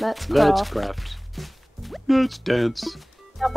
Let's craft. Let's craft. Let's dance. I'm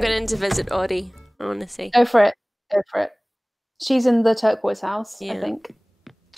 going to visit Audie. I want to see. Go for it. Go for it. She's in the turquoise house, yeah. I think.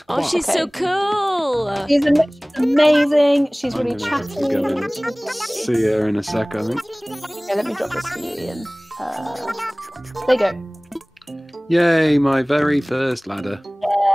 Oh, she's so cool. She's, am- she's amazing. She's I'm really gonna chatty. to go and see her in a sec, I think. Okay, let me drop this for you, Ian. Uh, there you go. Yay, my very first ladder.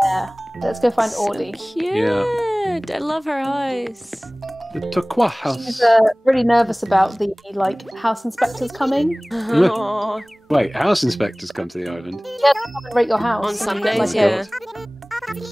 Yeah. Let's go find So Audie. cute. I love her house. The Turquoise She's house. uh, really nervous about the like house inspectors coming. Aw. Wait, house inspectors come to the island. Yeah, they come and rate your house. On and you get, Sundays, like, a- yeah.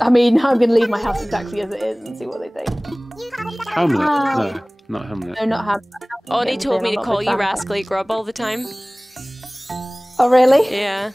I mean, I'm going to leave my house exactly as it is and see what they think. Hamlet? Wow. No, not Hamlet. No, not have. Audie told me to call you. Rascally Grub all the time. Oh, really? Yeah,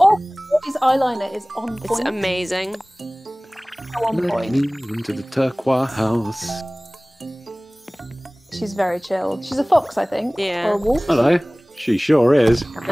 Oh, Audie's eyeliner is on point. it's amazing. on point. into the Turquoise house. She's very chill. She's a fox, I think. Yeah. Or a wolf. Hello. She sure is.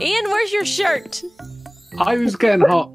Ian, where's your shirt? I was getting hot.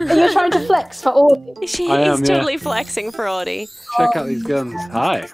Are you trying to flex for Audie? She I is am, yeah. totally flexing for Audie. Check out these guns. Hi.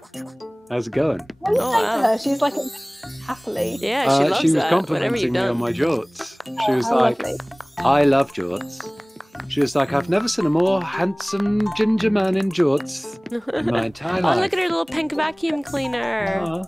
How's it going? What do you Oh, say wow. to her? She's like happily. Yeah, she Uh, loves she was that. Whatever complimenting you've me on my jorts. She was How like, lovely. I love jorts. She was like, I've never seen a more handsome ginger man in jorts in my entire life. Oh, look at her little pink vacuum cleaner. Aw.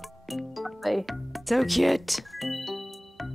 lovely. So cute.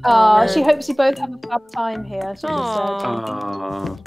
Ah, Uh, she hopes you both have a fab time here. She just said. Aw. Aw.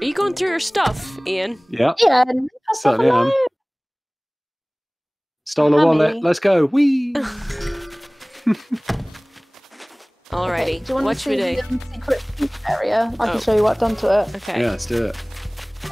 Are you going through your stuff, Ian? Yeah, Yeah, and that's certainly am. Stole a Hammy. wallet. Let's go. Wee. Alrighty. do you want what to should we see do? the secret area? I can Oh. show you what I've done to it Okay. Yeah, let's do it.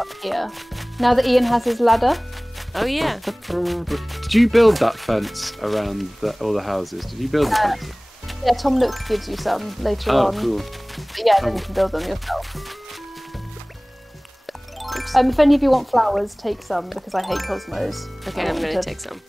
up here. Now that Ian has his ladder, Oh yeah. Did you build that fence around the, all the houses? Did you build the fence? Yeah, Tom Nook gives you some later Oh, on. cool. But yeah, then you can build them yourself. Um, if any of you want flowers, take some because I hate cosmos. Okay, I I'm gonna to- take some.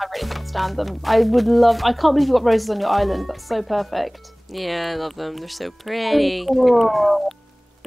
I really can't stand them. I would love. I can't believe you got roses on your island. That's so perfect. Yeah, I love them. They're so pretty. Oh,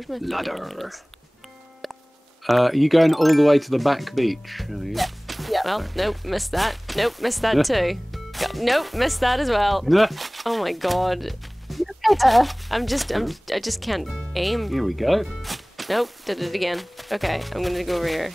Where's my Ladder. Uh, are you going all the way to the back beach? Are you? Well, nope, missed that. Nope, missed that too. Go- Nope, missed that as well. Oh my god. I'm just, I'm, I just can't aim. Here we go. Nope, did it again. Okay, I'm gonna go over here.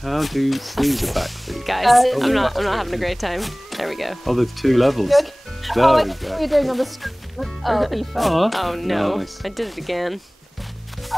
How to see the back beach? Guys, Uh, I'm not, I'm not having a great time. There we go. Oh, there's two levels. Okay? There Oh, I we know what go. you're doing on the street. Oh, Aoife. Oh no, Nice. I did it again.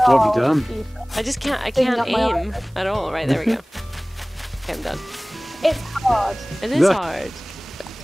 What have you done? I just can't, I can't up my aim at all. Right, there we go. Okay, I'm done. It's hard. It is hard.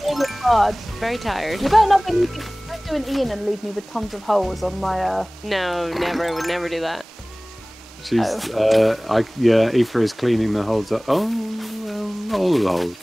It's hard. Very tired. You better not be leaving, don't do an Ian and leave me with tons of holes on my. uh No, never. I would never do that. She's, uh, I, yeah, Aoife is cleaning the holes up. Oh, well, not all the holes.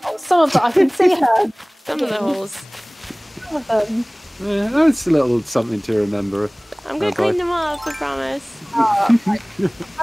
holes. Some of them I can see her. Some of the holes. Some of them. Yeah, it's a little something to remember. I'm gonna Oh, clean them up. I promise. I'll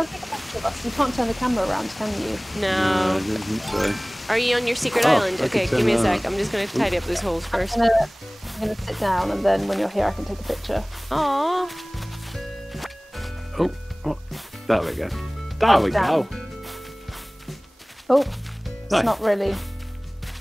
take a picture of us. You can't turn the camera around, can you? No, I No. don't think so. Are you on your secret Oh, island? I Okay, give me a turn that sec. I'm just gonna tidy up these holes first. I'm gonna, I'm gonna sit down and then when you're here, I can take a picture. Aww. Oh, oh, there we go. There oh, we Down. go. Oh, it's Nice. not really.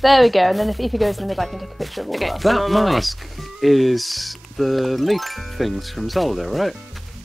There we go. And then if Aoife goes in the middle, I can take a picture of all Okay. of us. That I'm my mask is the leaf things from Zelda, right?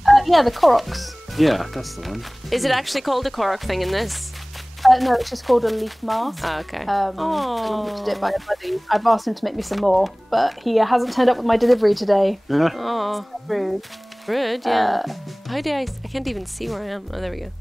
Uh, yeah, the Koroks. Yeah, that's the one. Is it actually called a Korok thing in this? Uh, no, it's just called a leaf mask. Oh, okay. Um, Aw. I gifted it by a buddy. I've asked him to make me some more, but he hasn't turned up with my delivery today. Yeah. Oh, Rude. rude. Yeah. Uh, How do I? I can't even see where I am. Oh, there we go.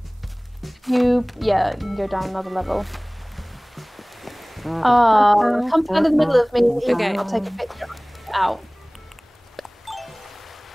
you, yeah, you can go down another level. Ah, come stand in the middle of me. Okay. I'll take a picture. Out.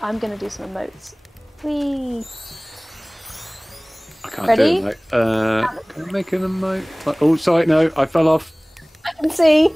I'm gonna do some emotes. Please. I can't Ready? do it. Like, uh, can I make an emote? Like- Oh, sorry, no, I fell off. I can see.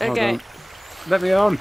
Okay. Let me on.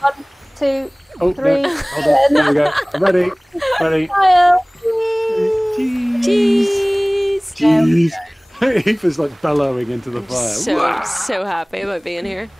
One, two, Oh, Three, no. Hold on. There we go. I'm ready. Ready. fire! Whee! Cheese. Cheese. Cheese. Aoife's like bellowing into the fire. So Wah! so happy about being here.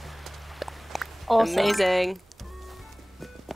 Awesome. Amazing.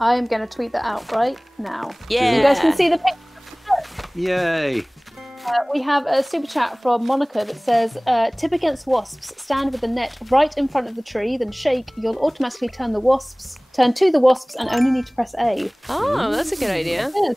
I am going to tweet that out right now. Yeah. You guys can see the picture. Yay. Uh, we have a super chat from Monica that says, uh, "Tip against wasps. Stand with the net right in front of the tree, then shake. You'll automatically turn the wasps, turn to the wasps, and only need to press A." Oh, that's a good idea. Yes.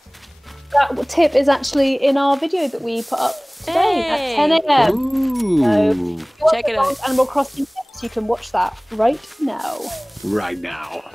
That tip is actually in our video that we put up today Hey. at 10 a.m. Ooh. Check it out. Animal Crossing tips. You can watch that right now. Right now.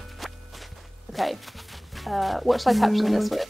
Okay. Uh, what should I caption this with?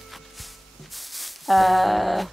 Uh,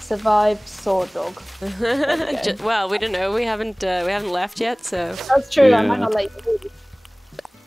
survived Swordog. go. Ju- well, we don't know. We haven't uh, we haven't left yet, so That's true. I might not let you leave.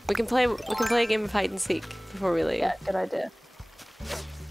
we can play we can play a game of hide and seek before we leave. Yeah, good idea.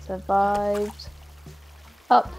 Survived. Up.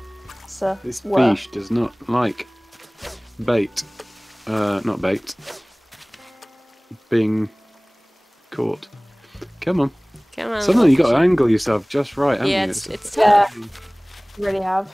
Sir. This were. fish does not like bait. Uh, not bait. Being caught. Come on. Come on. Suddenly you got to angle yourself just right, haven't Yeah, you? it's it's Yeah. tough. Really have.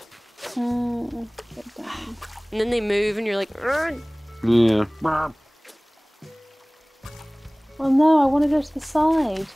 Hmm, get down. And then they move, and you're like, "Urgh." Yeah. Oh no, I want to go to the side.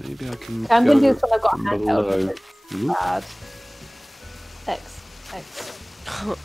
Maybe I can. I'm go going to do this when I've got a from handheld. below. because It's Ooh. bad. X. X. Oh,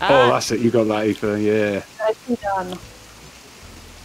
Ah, that's it. You got that, Aoife. Yeah. Nicely done.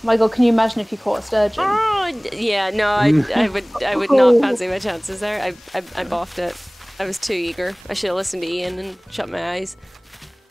My god, can you imagine if you caught a sturgeon? oh, yeah, no, I, I would I would not fancy my chances there. I, I I boffed it. I was too eager. I should have listened to Ian and shut my eyes.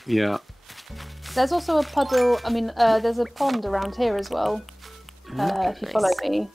Yeah. There's also a puddle, I mean, uh, there's a pond around here as well. Uh, if you Nice. follow me.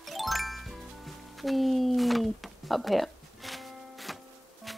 Whee! Up here.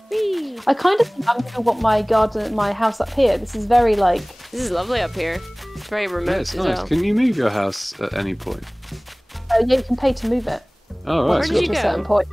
Whee! I kind of think I'm going to want my garden, my house up here. This is very like. This is lovely up here. It's very remote Yeah, it's as nice. well. Can you move your house at any point? Uh, yeah, you can pay to move it. Oh, Where right. did you to a go? certain point.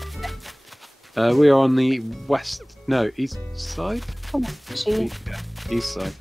Uh, we are on the west, no, east side. Come on, gee. Yeah, east side.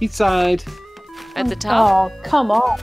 East side. At the top. Oh, come on.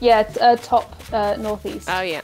Yeah, uh, top uh, northeast. Oh yeah.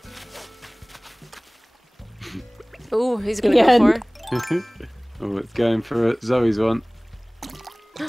Ooh, he's gonna Yeah. go for. oh, it's going for Zoe's one.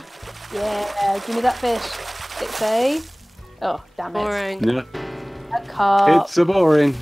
Yeah, give me that fish. It's a. Oh, damn it. Boring. Yeah, A carp. it's a boring.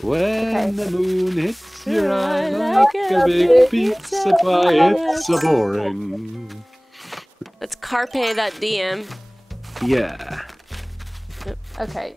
When Okay. the moon hits your Your eye eye like like a a big big pizza pie, it's a boring. Let's carpe that DM. Yeah. Okay.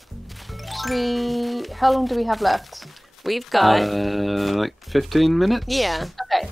Should we. How long do we have left? We've got. Uh, like 15 minutes? yeah. Okay.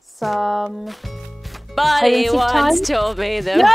Some. Buddy and once time? told me though.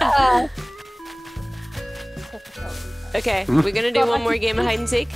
Uh, okay, we're gonna do one more game of hide and seek.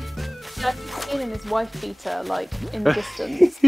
I've seen in his wife beater, like in the distance.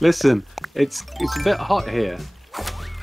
Listen, it's it's a bit hot here.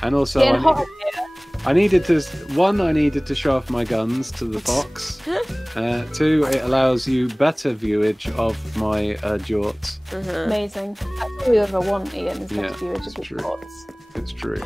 And also, Getting I, hot needed, here. I needed to one. I needed to show off my guns to the fox. Uh, two, it allows you better viewage of my uh, jorts. Amazing. That's all you ever want, Ian, is Yeah, better viewage it's of true. your thoughts. It's true.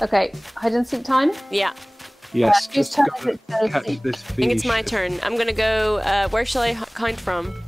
Okay, hide and seek time. Yeah, Yes, Uh, whose just turn gotta is it to catch seek? this I think it's my turn. I'm gonna go. Uh, where shall I count from?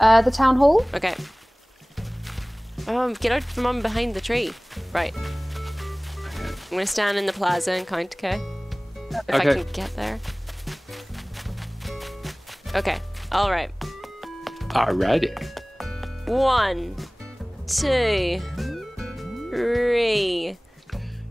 Uh, the town hall. Okay. Um, get out from behind the tree. Right. I'm gonna stand in the plaza and count. Okay. If I can get there. Okay. All right. Alrighty. One, two, three,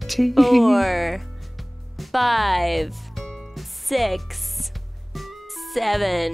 Tea. four, five, six, seven,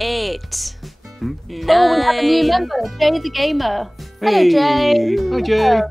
eight, Hmm? nine. Oh, we have a new member, Jay the Gamer. Hello, Jay. Hi, Jay.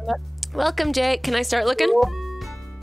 Welcome, Jake. Can I start looking?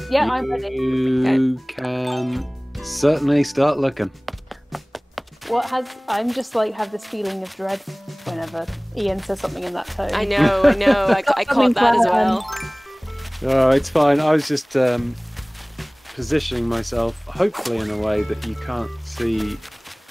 yeah, I'm ready. You can certainly start looking. What has I'm just like have this feeling of dread whenever Ian says something in that tone. I know, I know. I, I caught that as well. Oh, it's fine. I was just um, positioning myself, hopefully in a way that you can't see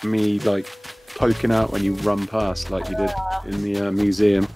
me like poking out when you run past, like you did in the uh, museum.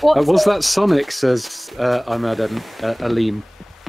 What? Uh, was that Sonic? Says uh, Ahmad Em- uh, Alim.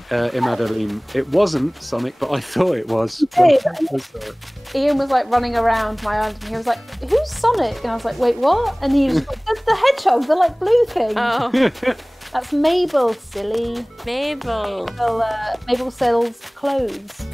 Uh, Imad Alim. It wasn't Sonic, but I thought it was. did. I saw it. Ian was like running around my island and he was like, Who's Sonic? And I was like, Wait, what? And he was like, That's the hedgehog, the like blue thing. Oh, That's Mabel, silly. Mabel. Mabel, uh, Mabel sells clothes.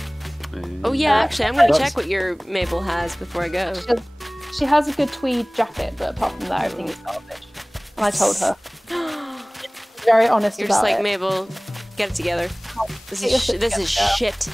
Oh yeah, actually, I'm gonna check what your Mabel has before I go. She has, she has a good tweed jacket, but apart from that, everything is garbage. And I told her. Very honest You're about just like it. Mabel, get it together. This is sh- shit this is together. shit.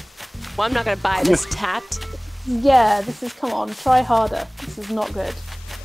Well, I'm not gonna buy this tat. Yeah, this is come on, try harder. This is not good.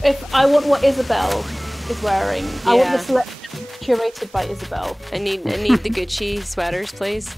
If I want what Isabel is wearing, I want the selection curated by Isabel. I need I need the Gucci sweaters, please.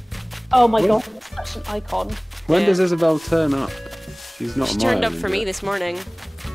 Oh my god, such an icon. When Yeah. does Isabel turn up? She's not. She turned up for island me this morning.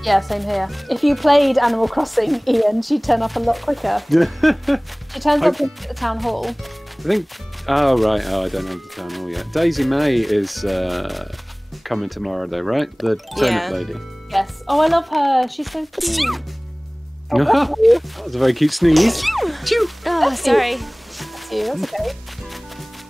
Yeah, same here. If you played Animal Crossing, Ian, she'd turn up a lot quicker. She turns up at the town hall. I think. Oh right. Oh, I don't have the town hall yet. Daisy Mae is uh, coming tomorrow, though, right? The turnip Yeah. lady. Yes. Oh, I love her. She's so cute. that was a very cute sneeze. Oh, sorry. That's you. That's okay.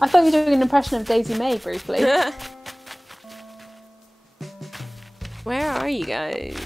I thought you were doing an impression of Daisy Mae briefly. Where are you guys?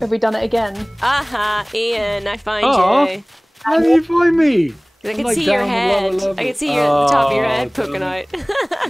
Have we done it again? Aha, Ian, I find Aw. you. How do you find me? I I'm, can like, see your down the lower head. I can see your the top of your Oh, head poking out.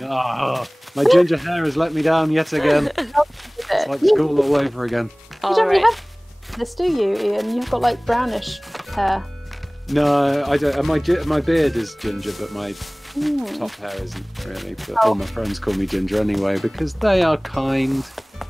Ah, my ginger hair has let me down yet again. It's like school all over again. you don't really have this, do you, Ian? You've got like brownish hair. No, I don't. My my beard is ginger, but my Mm. top hair isn't really. But Oh. all my friends call me ginger anyway because they are kind.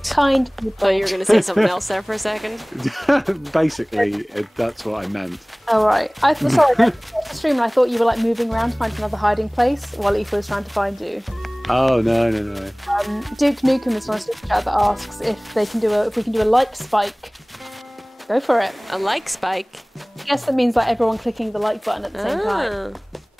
Kind Oh, you were gonna say something else there for a second. Basically, it, that's what I meant. Oh right. I th- sorry. I the stream and I thought you were like moving around to find another hiding place while Aoife was trying to find you. Oh no no no. Um, Duke Nukem is on a super chat that asks if they can do a if we can do a like spike. Go for it. A like spike. I guess that means like everyone clicking the like button at the same time. Ah. I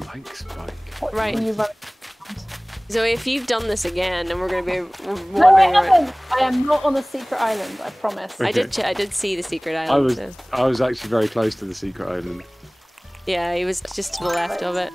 like Spike. Right. You. So if you've done this again, and we're gonna be wondering. No, I around- haven't. I am not on the secret island. I promise. I did. Ch- I did see the secret island. I was so- I was actually very close to the secret island. Yeah, he was just to the left of it.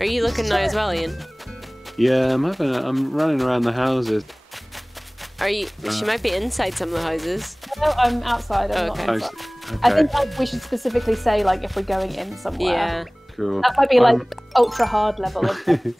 Are you looking now as well, Ian? Yeah, I'm having. A, I'm running around the houses. Are you? She Uh. might be inside some of the houses. No, I'm outside. I'm Okay. not Oh, inside. Okay, I think like, we should specifically say like if we're going in somewhere. Yeah. cool. That might be like I'm- ultra hard level of.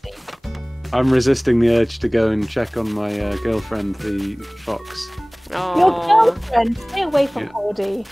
I'm resisting the urge to go and check on my uh, girlfriend, the fox. Your Oh. girlfriend, stay away from Yeah. Audie.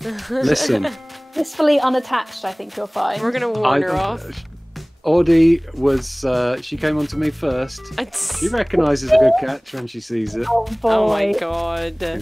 Listen, Blissfully unattached, I think you'll find. We're gonna I, warn her off. Audie was. Uh, she came onto me first. It's- She recognises a good catch when she sees it. Oh boy. Oh my god. Yeah,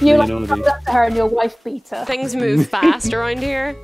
You Me like and come Audie. up to her and your wife beat her. Things move fast around here.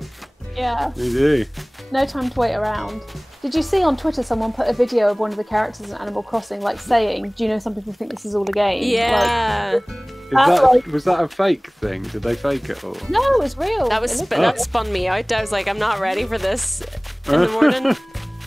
Yeah. we do. No time to wait around. Did you see on Twitter someone put a video of one of the characters in Animal Crossing like saying, Do you know some people think this is all a game? Like, Yeah. Is that, like- was that a fake thing? Did they fake it all? no, it's real. That was It sp- looks that spun me out. I was like, I'm not ready for this in the morning.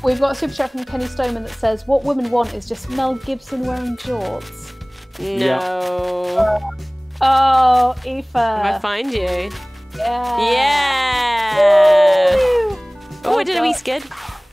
We've got a super chat from Kenny Stoneman that says, What women want is just Mel Gibson wearing jorts. No. Oh, If I find you. Yeah. Yeah. Woo! Oh, I did a wee skid.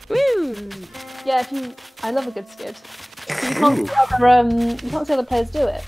Woo. Yeah, if you, I love a good skid. You can't see other, um, you can't see other players do it.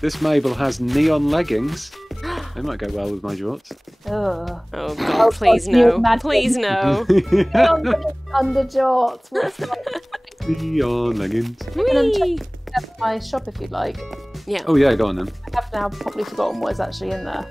This Mabel has neon leggings. They might go well with my jorts. Ugh. Oh Oh, please God, you no. Please no. under, under jorts. What's like? neon leggings. Whee! Check my shop if you'd like. Yeah. Oh yeah, go on then. I have now probably forgotten what is actually in there.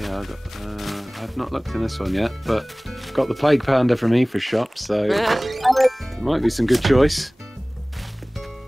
Yeah, I got. Uh, I've not looked in this one yet, but got the plague panda from E for shop, so it might be some good choice.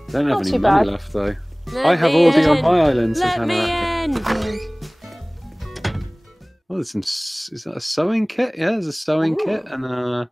Don't have Not any money bad. left though. let I have me Audie on my island. Says Let Hannah me Rackett. in. Oh, there's some. Is that a sewing kit? Yeah, there's a sewing Ooh. kit and a,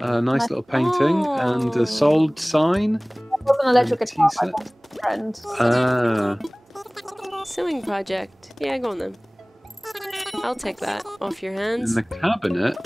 a nice Nice. little painting and Oh. a sold sign. It an electric And a guitar. tea by my friend. Ah, Sewing project. Yeah, go on then. I'll take that off your hands. in the cabinet.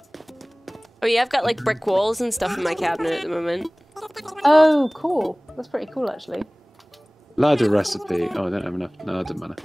Oh yeah, I've got like brick walls and stuff in my cabinet at the moment. Oh, cool. That's pretty cool, actually. Ladder recipe. Oh, I don't have enough. No, it doesn't matter.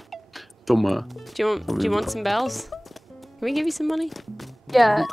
Don't matter. Do you want do you want some bells? Can we give you some money? Yeah,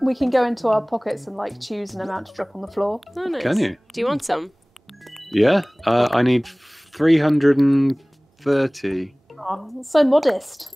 we can go into our pockets and like choose an amount to drop on the floor. Oh nice. Can you? Do you want some? Yeah. Uh, I need 330. Oh, so modest.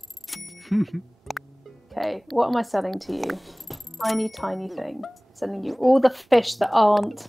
okay, what am I selling to you? Tiny, tiny thing. Sending you all the fish that aren't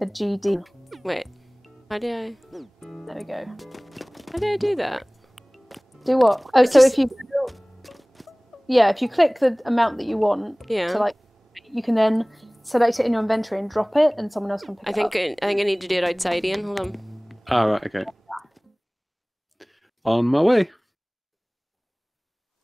a GD. Wait. How do I There we go. how do I do that? Do what? Oh, It so just- if you, yeah, if you click the amount that you want, Yeah. so like, you can then select it in your inventory and drop it, and someone else can pick I it think up. I, I think I need to do it outside Ian. Hold on. Ah, right. Okay. On my way.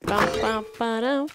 Ba, ba, ba, do.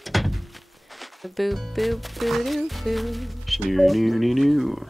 Boo boo boo doo boo. Snoo, noo, noo, noo.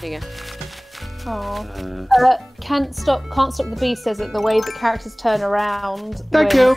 There you go. Aw. Uh, Uh, can't stop. Can't stop the beast says that the way that characters turn around. thank when- you.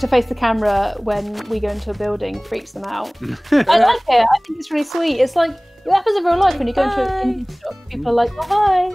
To face the camera when we go into a building freaks them out. I like it. I think it's really sweet. It's like it happens in real life when you go into a indie shop. People are like, "Oh hi."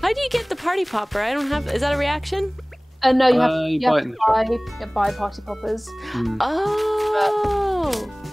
How do you get the party popper? I don't have. Is that a reaction? Uh, no, you have, Uh, you you have to buy, yeah, buy party poppers. Mm. Oh.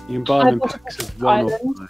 You can buy them in packs of one or five.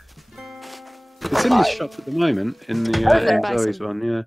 It's in the shop at the moment, in the uh, in Zoe's one, yeah.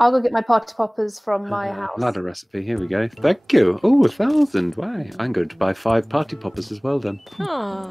I'll go get my party poppers from my Uh, house. Ladder recipe, here we go. Thank you. Oh, a thousand. Wow. I'm going to buy five party poppers as well then. Oh.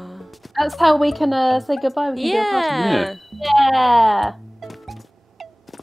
That's how we can uh, say goodbye. We can do a party- Yeah.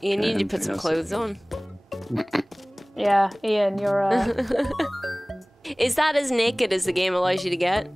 Yeah. You need to put some clothes on. Yeah, Ian, you're. Uh, Is that as naked as the game allows you to get?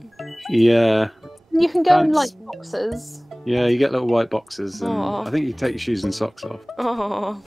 Yeah. you can go in like boxes. Yeah, you get little white boxes, and Aw. I think you take your shoes and socks off. Oh.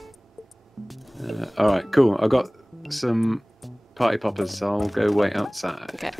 Uh, all right, cool. I got some party poppers, so I'll go wait outside. Okay.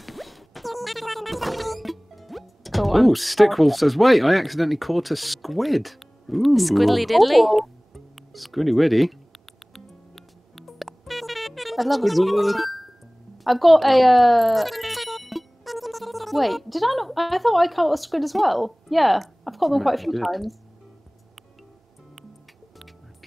Cool. Oh, Stickwolf says, "Wait, I accidentally caught a squid." Ooh, Squiddly diddly. Oh, squiddy widdy. I love a Squidward. squid. I've got a. Uh... Wait, did I not? I thought I caught a squid as well. Yeah, I've caught them No, quite a few times.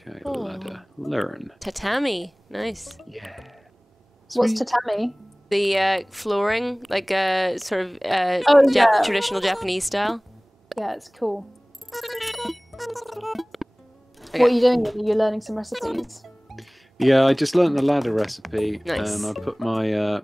Okay, Oh. ladder. Learn. Tatami. Nice. Yeah. What's tatami? The uh, flooring, like a uh, sort of uh, Oh, Jap- yeah. traditional Japanese style. Yeah, it's cool. Okay. What are you doing? Are you learning some recipes? Yeah, I just learned the ladder recipe, Nice. and I put my uh,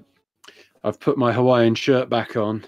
I've put my Hawaiian shirt back on,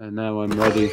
and now I'm ready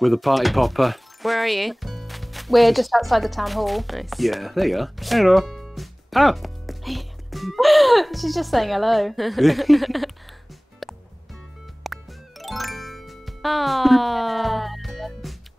with a party popper. Where are you? We're just outside the town hall. Nice. Yeah, there you are. Hello. Oh. She's just saying hello. Ah.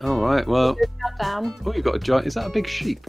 All right. Well, Down. oh, you got a giant. Is that a big sheep?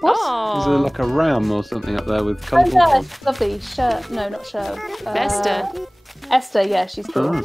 What? Is there Oh. like a ram or something up there with Oh colourful? yeah, she's lovely. Shirt. No, not shirt. Uh, Vesta. Esther. Yeah, she's cool. Oh.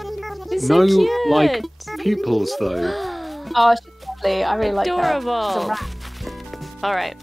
No, so cute. like pupils though. Oh, she's lovely. I really like her. She's a Adorable. rat. All right.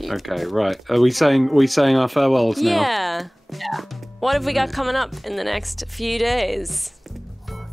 Okay, right. Are we saying are we saying our farewells now? Yeah. Yeah. What have we got coming up in the next few days?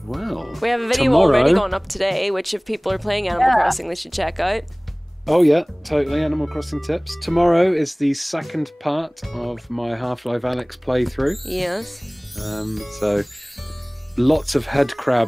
Well. We have a video tomorrow, already gone up today, which if people are playing Animal Yeah. Crossing, they should check out. Oh yeah, totally. Animal Crossing tips. Tomorrow is the second part of my Half-Life Alyx playthrough. Yes. Um, so lots of head crab.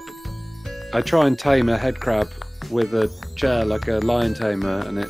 I try and tame a head crab with a chair like a lion tamer, and it.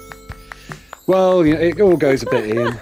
Well, you know, it all goes a bit in.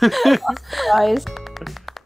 Guys.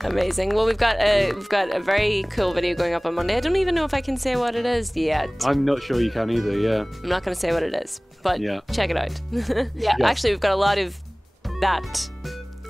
Amazing. Well, we've got a we've got a very cool video going up on Monday. I don't even know if I can say what it is yet. I'm not sure you can either. Yeah. I'm not going to say what it is, but Yeah. check it out. Yeah. Yes. Actually, we've got a lot of that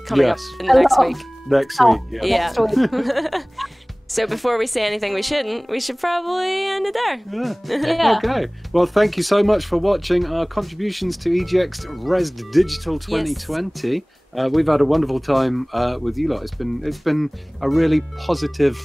coming Yes. up in the next week. Next week. Yeah. Yeah. Next week. So before we say anything we shouldn't, we should probably end it there. Yeah. Yeah. Okay. Well, thank you so much for watching our contributions to EGX Rezzed Digital 2020. Uh, we've had a wonderful time uh, with you lot. It's been it's been a really positive,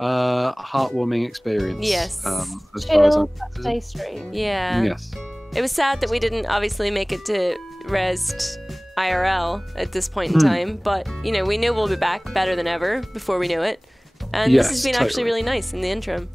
uh, heartwarming experience. Yes. Um, as far as I'm Chill stream. Yeah. Yes. It was sad that we didn't obviously make it to Rezzed IRL at this point in Hmm. time, but you know, we know we'll be back better than ever before we know it. And Yes, this has been actually really nice in the interim.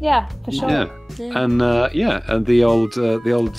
Yeah, for sure. Yeah, Yeah. and uh, yeah, and the old uh, the old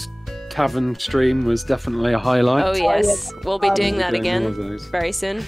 tavern stream was definitely a highlight. Oh yes, we'll be Um, doing We're that again very soon.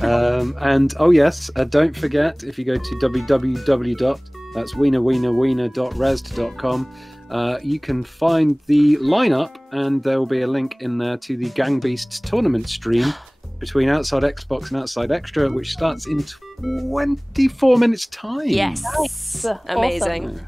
um, and oh yes, uh, don't forget if you go to www. That's wienerwienerwiener.rezzed.com. Uh, you can find the lineup, and there will be a link in there to the Gang Beasts tournament stream between Outside Xbox and Outside Xtra, which starts in 24 minutes' time. Yes, Awesome. amazing.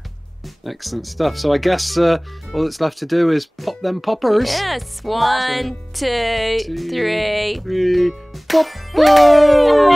Excellent stuff. So I guess uh, all that's left to do is pop them poppers. Yes, one, two, Two, three. Three, pop Hooray!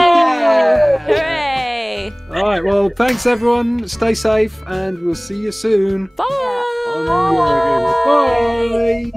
All right. Well, thanks everyone. Stay safe, and we'll see you soon. Bye. Bye.